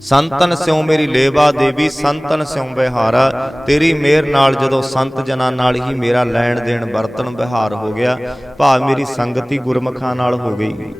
ਸੰਤਨ ਸਿਉ ਮੇਰੀ ਲੇਵਾ ਦੇਵੀ, ਸੰਤਨ ਸਿਉ ਵਿਹਾਰਾ। ਤੇਰੀ ਮਿਹਰ ਨਾਲ ਜਦੋਂ ਸੰਤ ਜਨਾਂ ਨਾਲ ਹੀ ਮੇਰਾ ਲੈਣ ਦੇਣ ਵਰਤਨ ਵਿਹਾਰ ਹੋ ਗਿਆ, ਭਾਵ ਮੇਰੀ ਸੰਗਤੀ ਗੁਰਮਖਾਂ ਨਾਲ ਹੋ ਗਈ।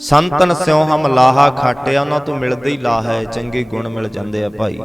ਸੰਤਨ ਸਿਉ ਹਮ ਲਾਹਾ ਖਾਟਿਆ ਉਹਨਾਂ ਤੋਂ ਮਿਲਦੇ ਹੀ ਲਾਹ ਹੈ ਚੰਗੇ ਗੁਣ ਮਿਲ ਜਾਂਦੇ ਆ ਭਾਈ।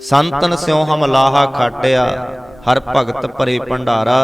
ਸੰਤਨ ਸਿਉ ਹਮ ਲਾਹਾ ਖਾਟਿਆ ਹਰ ਭਗਤ ਭਰੇ ਭੰਡਾਰਾ।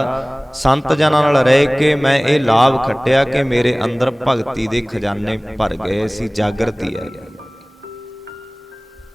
ਸੰਤ ਜਨਾਂ ਨਾਲ ਰਹਿ ਕੇ ਮੈਂ ਇਹ ਲਾਭ ਖੱਟਿਆ ਕਿ ਮੇਰੇ ਅੰਦਰ ਭਗਤੀ ਦੇ ਖਜ਼ਾਨੇ ਭਰ ਗਏ ਸੀ ਜਾਗਰਤੀ ਆ ਗਈ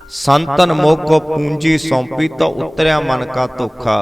ਸੰਤਨ ਮੋਕੋ ਪੂੰਜੀ ਸੌਂਪੀ ਤਾਂ ਉਤਰਿਆ ਮਨ ਕਾ ਧੋਖਾ।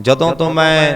ਜਦੋਂ ਤੋਂ ਮੈਂ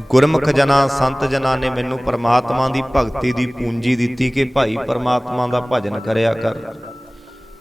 ਗੁਰਮੁਖ ਜਨਾ, ਸੰਤ ਜਨਾ ਨੇ ਮੈਨੂੰ ਪਰਮਾਤਮਾ ਦੀ ਭਗਤੀ ਦੀ ਪੂੰਜੀ ਦਿੱਤੀ ਕਿ ਭਾਈ ਪਰਮਾਤਮਾ ਦਾ ਭਜਨ ਕਰਿਆ ਕਰ।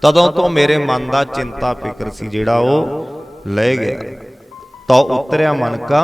ਤਦੋਂ ਤੋਂ ਮੇਰੇ ਮਨ ਦਾ ਚਿੰਤਾ ਫਿਕਰ ਸੀ ਜਿਹੜਾ ਉਹ ਲੈ ਗਿਆ। ਤਾਂ ਉਤਰਿਆ ਮਨ ਕਾ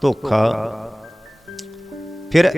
ਧੋਖਾ। ਫਿਰ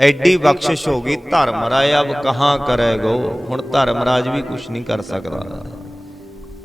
ਐਡੀ ਬਖਸ਼ਿਸ਼ ਹੋ ਗਈ ਧਰਮ ਰਾਇ ਅਬ ਕਹਾਂ ਕਰੇਗੋ ਹੁਣ ਧਰਮ ਰਾਜ ਵੀ ਕੁਝ ਨਹੀਂ ਕਰ ਸਕਦਾ।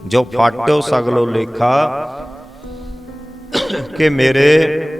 ਜੋ ਫਾਟਿਓ ਸਗਲੋ ਲੇਖਾ ਕਿ ਮੇਰੇ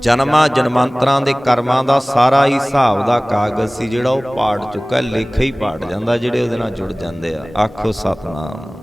ਜਨਮਾਂ ਜਨਮਾਂਤਰਾਂ ਦੇ ਕਰਮਾਂ ਦਾ ਸਾਰਾ ਹੀ ਹਿਸਾਬ ਦਾ ਕਾਗਜ਼ ਸੀ ਜਿਹੜਾ ਉਹ ਪਾੜ ਚੁੱਕਾ ਹੈ, ਹੀ ਪਾੜ ਜਾਂਦਾ ਜਿਹੜੇ ਉਹਦੇ ਨਾਲ ਜੁੜ ਜਾਂਦੇ ਆ। ਆਖੋ ਸਤਨਾਮ।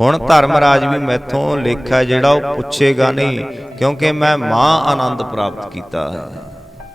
ਹੁਣ ਧਰਮਰਾਜ ਵੀ ਮੈਥੋਂ ਲੇਖਾ ਜਿਹੜਾ ਉਹ ਪੁੱਛੇਗਾ ਨਹੀਂ ਕਿਉਂਕਿ ਮੈਂ ਮਹਾ ਆਨੰਦ ਪ੍ਰਾਪਤ ਕੀਤਾ ਹੈ।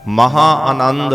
ਮਹਾ ਆਨੰਦ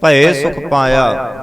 ਭਏ ਸੁਖ ਪਾਇਆ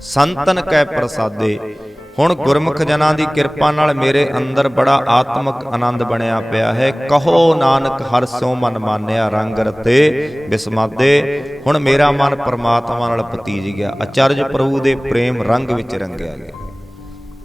ਸੰਤਨ ਕੈ ਪ੍ਰਸਾਦੇ ਹੁਣ ਗੁਰਮੁਖ ਜਨਾਂ ਦੀ ਕਿਰਪਾ ਨਾਲ ਮੇਰੇ ਅੰਦਰ ਬੜਾ ਆਤਮਿਕ ਆਨੰਦ ਬਣਿਆ ਪਿਆ ਹੈ। ਕਹੋ ਨਾਨਕ, ਹਰ ਸੋ ਮਨ ਮਾਨਿਆ ਰੰਗ ਰਤੇ ਬਿਸਮਾਦੇ। ਹੁਣ ਮੇਰਾ ਮਨ ਪਰਮਾਤਮਾ ਨਾਲ ਪਤੀਜ ਗਿਆ। ਅਚਰਜ ਪ੍ਰਭੂ ਦੇ ਪ੍ਰੇਮ ਰੰਗ ਵਿੱਚ ਰੰਗਿਆ ਗਿਆ।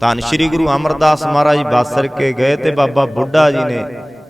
ਧੰਨ ਸ਼੍ਰੀ ਗੁਰੂ ਅਮਰਦਾਸ ਮਹਾਰਾਜ ਬਾਸਰ ਕੇ ਗਏ ਤੇ ਬਾਬਾ ਬੁੱਢਾ ਜੀ ਨੇ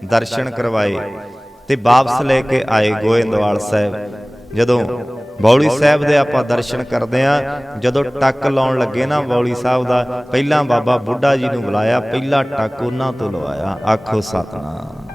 ਦਰਸ਼ਨ ਕਰਵਾਏ ਤੇ ਵਾਪਸ ਲੈ ਕੇ ਆਏ ਗੋਇੰਦਵਾਲ ਸਾਹਿਬ। ਜਦੋਂ ਬੌਲੀ ਸਾਹਿਬ ਦੇ ਆਪਾਂ ਦਰਸ਼ਨ ਕਰਦੇ ਆ ਜਦੋਂ ਟੱਕ ਲਾਉਣ ਲੱਗੇ ਨਾ ਬੌਲੀ ਸਾਹਿਬ ਦਾ, ਪਹਿਲਾਂ ਬਾਬਾ ਬੁੱਢਾ ਜੀ ਨੂੰ ਬੁਲਾਇਆ, ਪਹਿਲਾ ਟੱਕ ਉਹਨਾਂ ਤੋਂ ਲਵਾਇਆ। ਆਖੋ ਸਤਨਾਮ।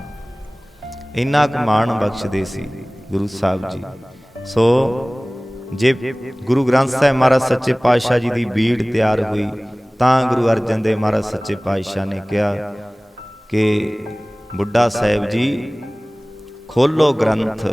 ਇੰਨਾ ਕੁ ਮਾਣ ਬਖਸ਼ਦੇ ਸੀ ਗੁਰੂ ਸਾਹਿਬ ਜੀ। ਸੋ, ਜੇ ਗੁਰੂ ਗ੍ਰੰਥ ਸਾਹਿਬ ਮਹਾਰਾਜ ਸੱਚੇ ਪਾਤਸ਼ਾਹ ਜੀ ਦੀ ਬੀੜ ਤਿਆਰ ਹੋਈ, ਤਾਂ ਗੁਰੂ ਅਰਜਨ ਦੇਵ ਮਹਾਰਾਜ ਸੱਚੇ ਪਾਤਸ਼ਾਹ ਨੇ ਕਿਹਾ ਕਿ ਬੁੱਢਾ ਸਾਹਿਬ ਜੀ, ਖੋਲੋ ਗ੍ਰੰਥ।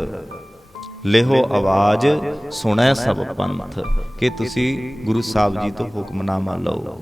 ਲੇਹੋ ਆਵਾਜ਼, ਸੁਣੈ ਸਭ ਪੰਥ, ਕਿ ਤੁਸੀਂ ਗੁਰੂ ਸਾਹਿਬ ਜੀ ਤੋਂ ਹੁਕਮਨਾਮਾ ਲਓ।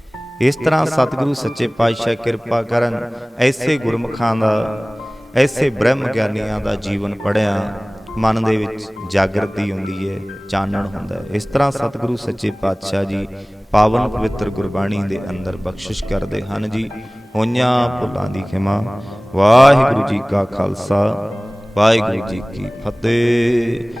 ਇਸ ਤਰ੍ਹਾਂ ਸਤਿਗੁਰੂ ਸੱਚੇ ਪਾਤਸ਼ਾਹ ਕਿਰਪਾ ਕਰਨ, ਐਸੇ ਗੁਰਮੁਖਾਂ ਦਾ, ਐਸੇ ਬ੍ਰਹਮ ਗਿਆਨੀਆਂ ਦਾ ਜੀਵਨ ਪੜਿਆ ਮਨ ਦੇ ਵਿੱਚ ਜਾਗਰਤੀ ਹੁੰਦੀ ਹੈ ਚਾਨਣ ਹੁੰਦਾ ਹੈ ਇਸ ਤਰ੍ਹਾਂ ਸਤਿਗੁਰੂ ਸੱਚੇ ਪਾਤਸ਼ਾਹ ਜੀ ਪਾਵਨ ਪਵਿੱਤਰ ਗੁਰਬਾਣੀ ਦੇ ਅੰਦਰ ਬਖਸ਼ਿਸ਼ ਕਰਦੇ ਹਨ ਜੀ। ਹੋਈਆਂ ਭੁੱਲਾਂ ਦੀ ਖਿਮਾ। ਵਾਹਿਗੁਰੂ ਜੀ ਕਾ ਖਾਲਸਾ। ਵਾਹਿਗੁਰੂ ਜੀ ਕੀ ਫਤਿਹ।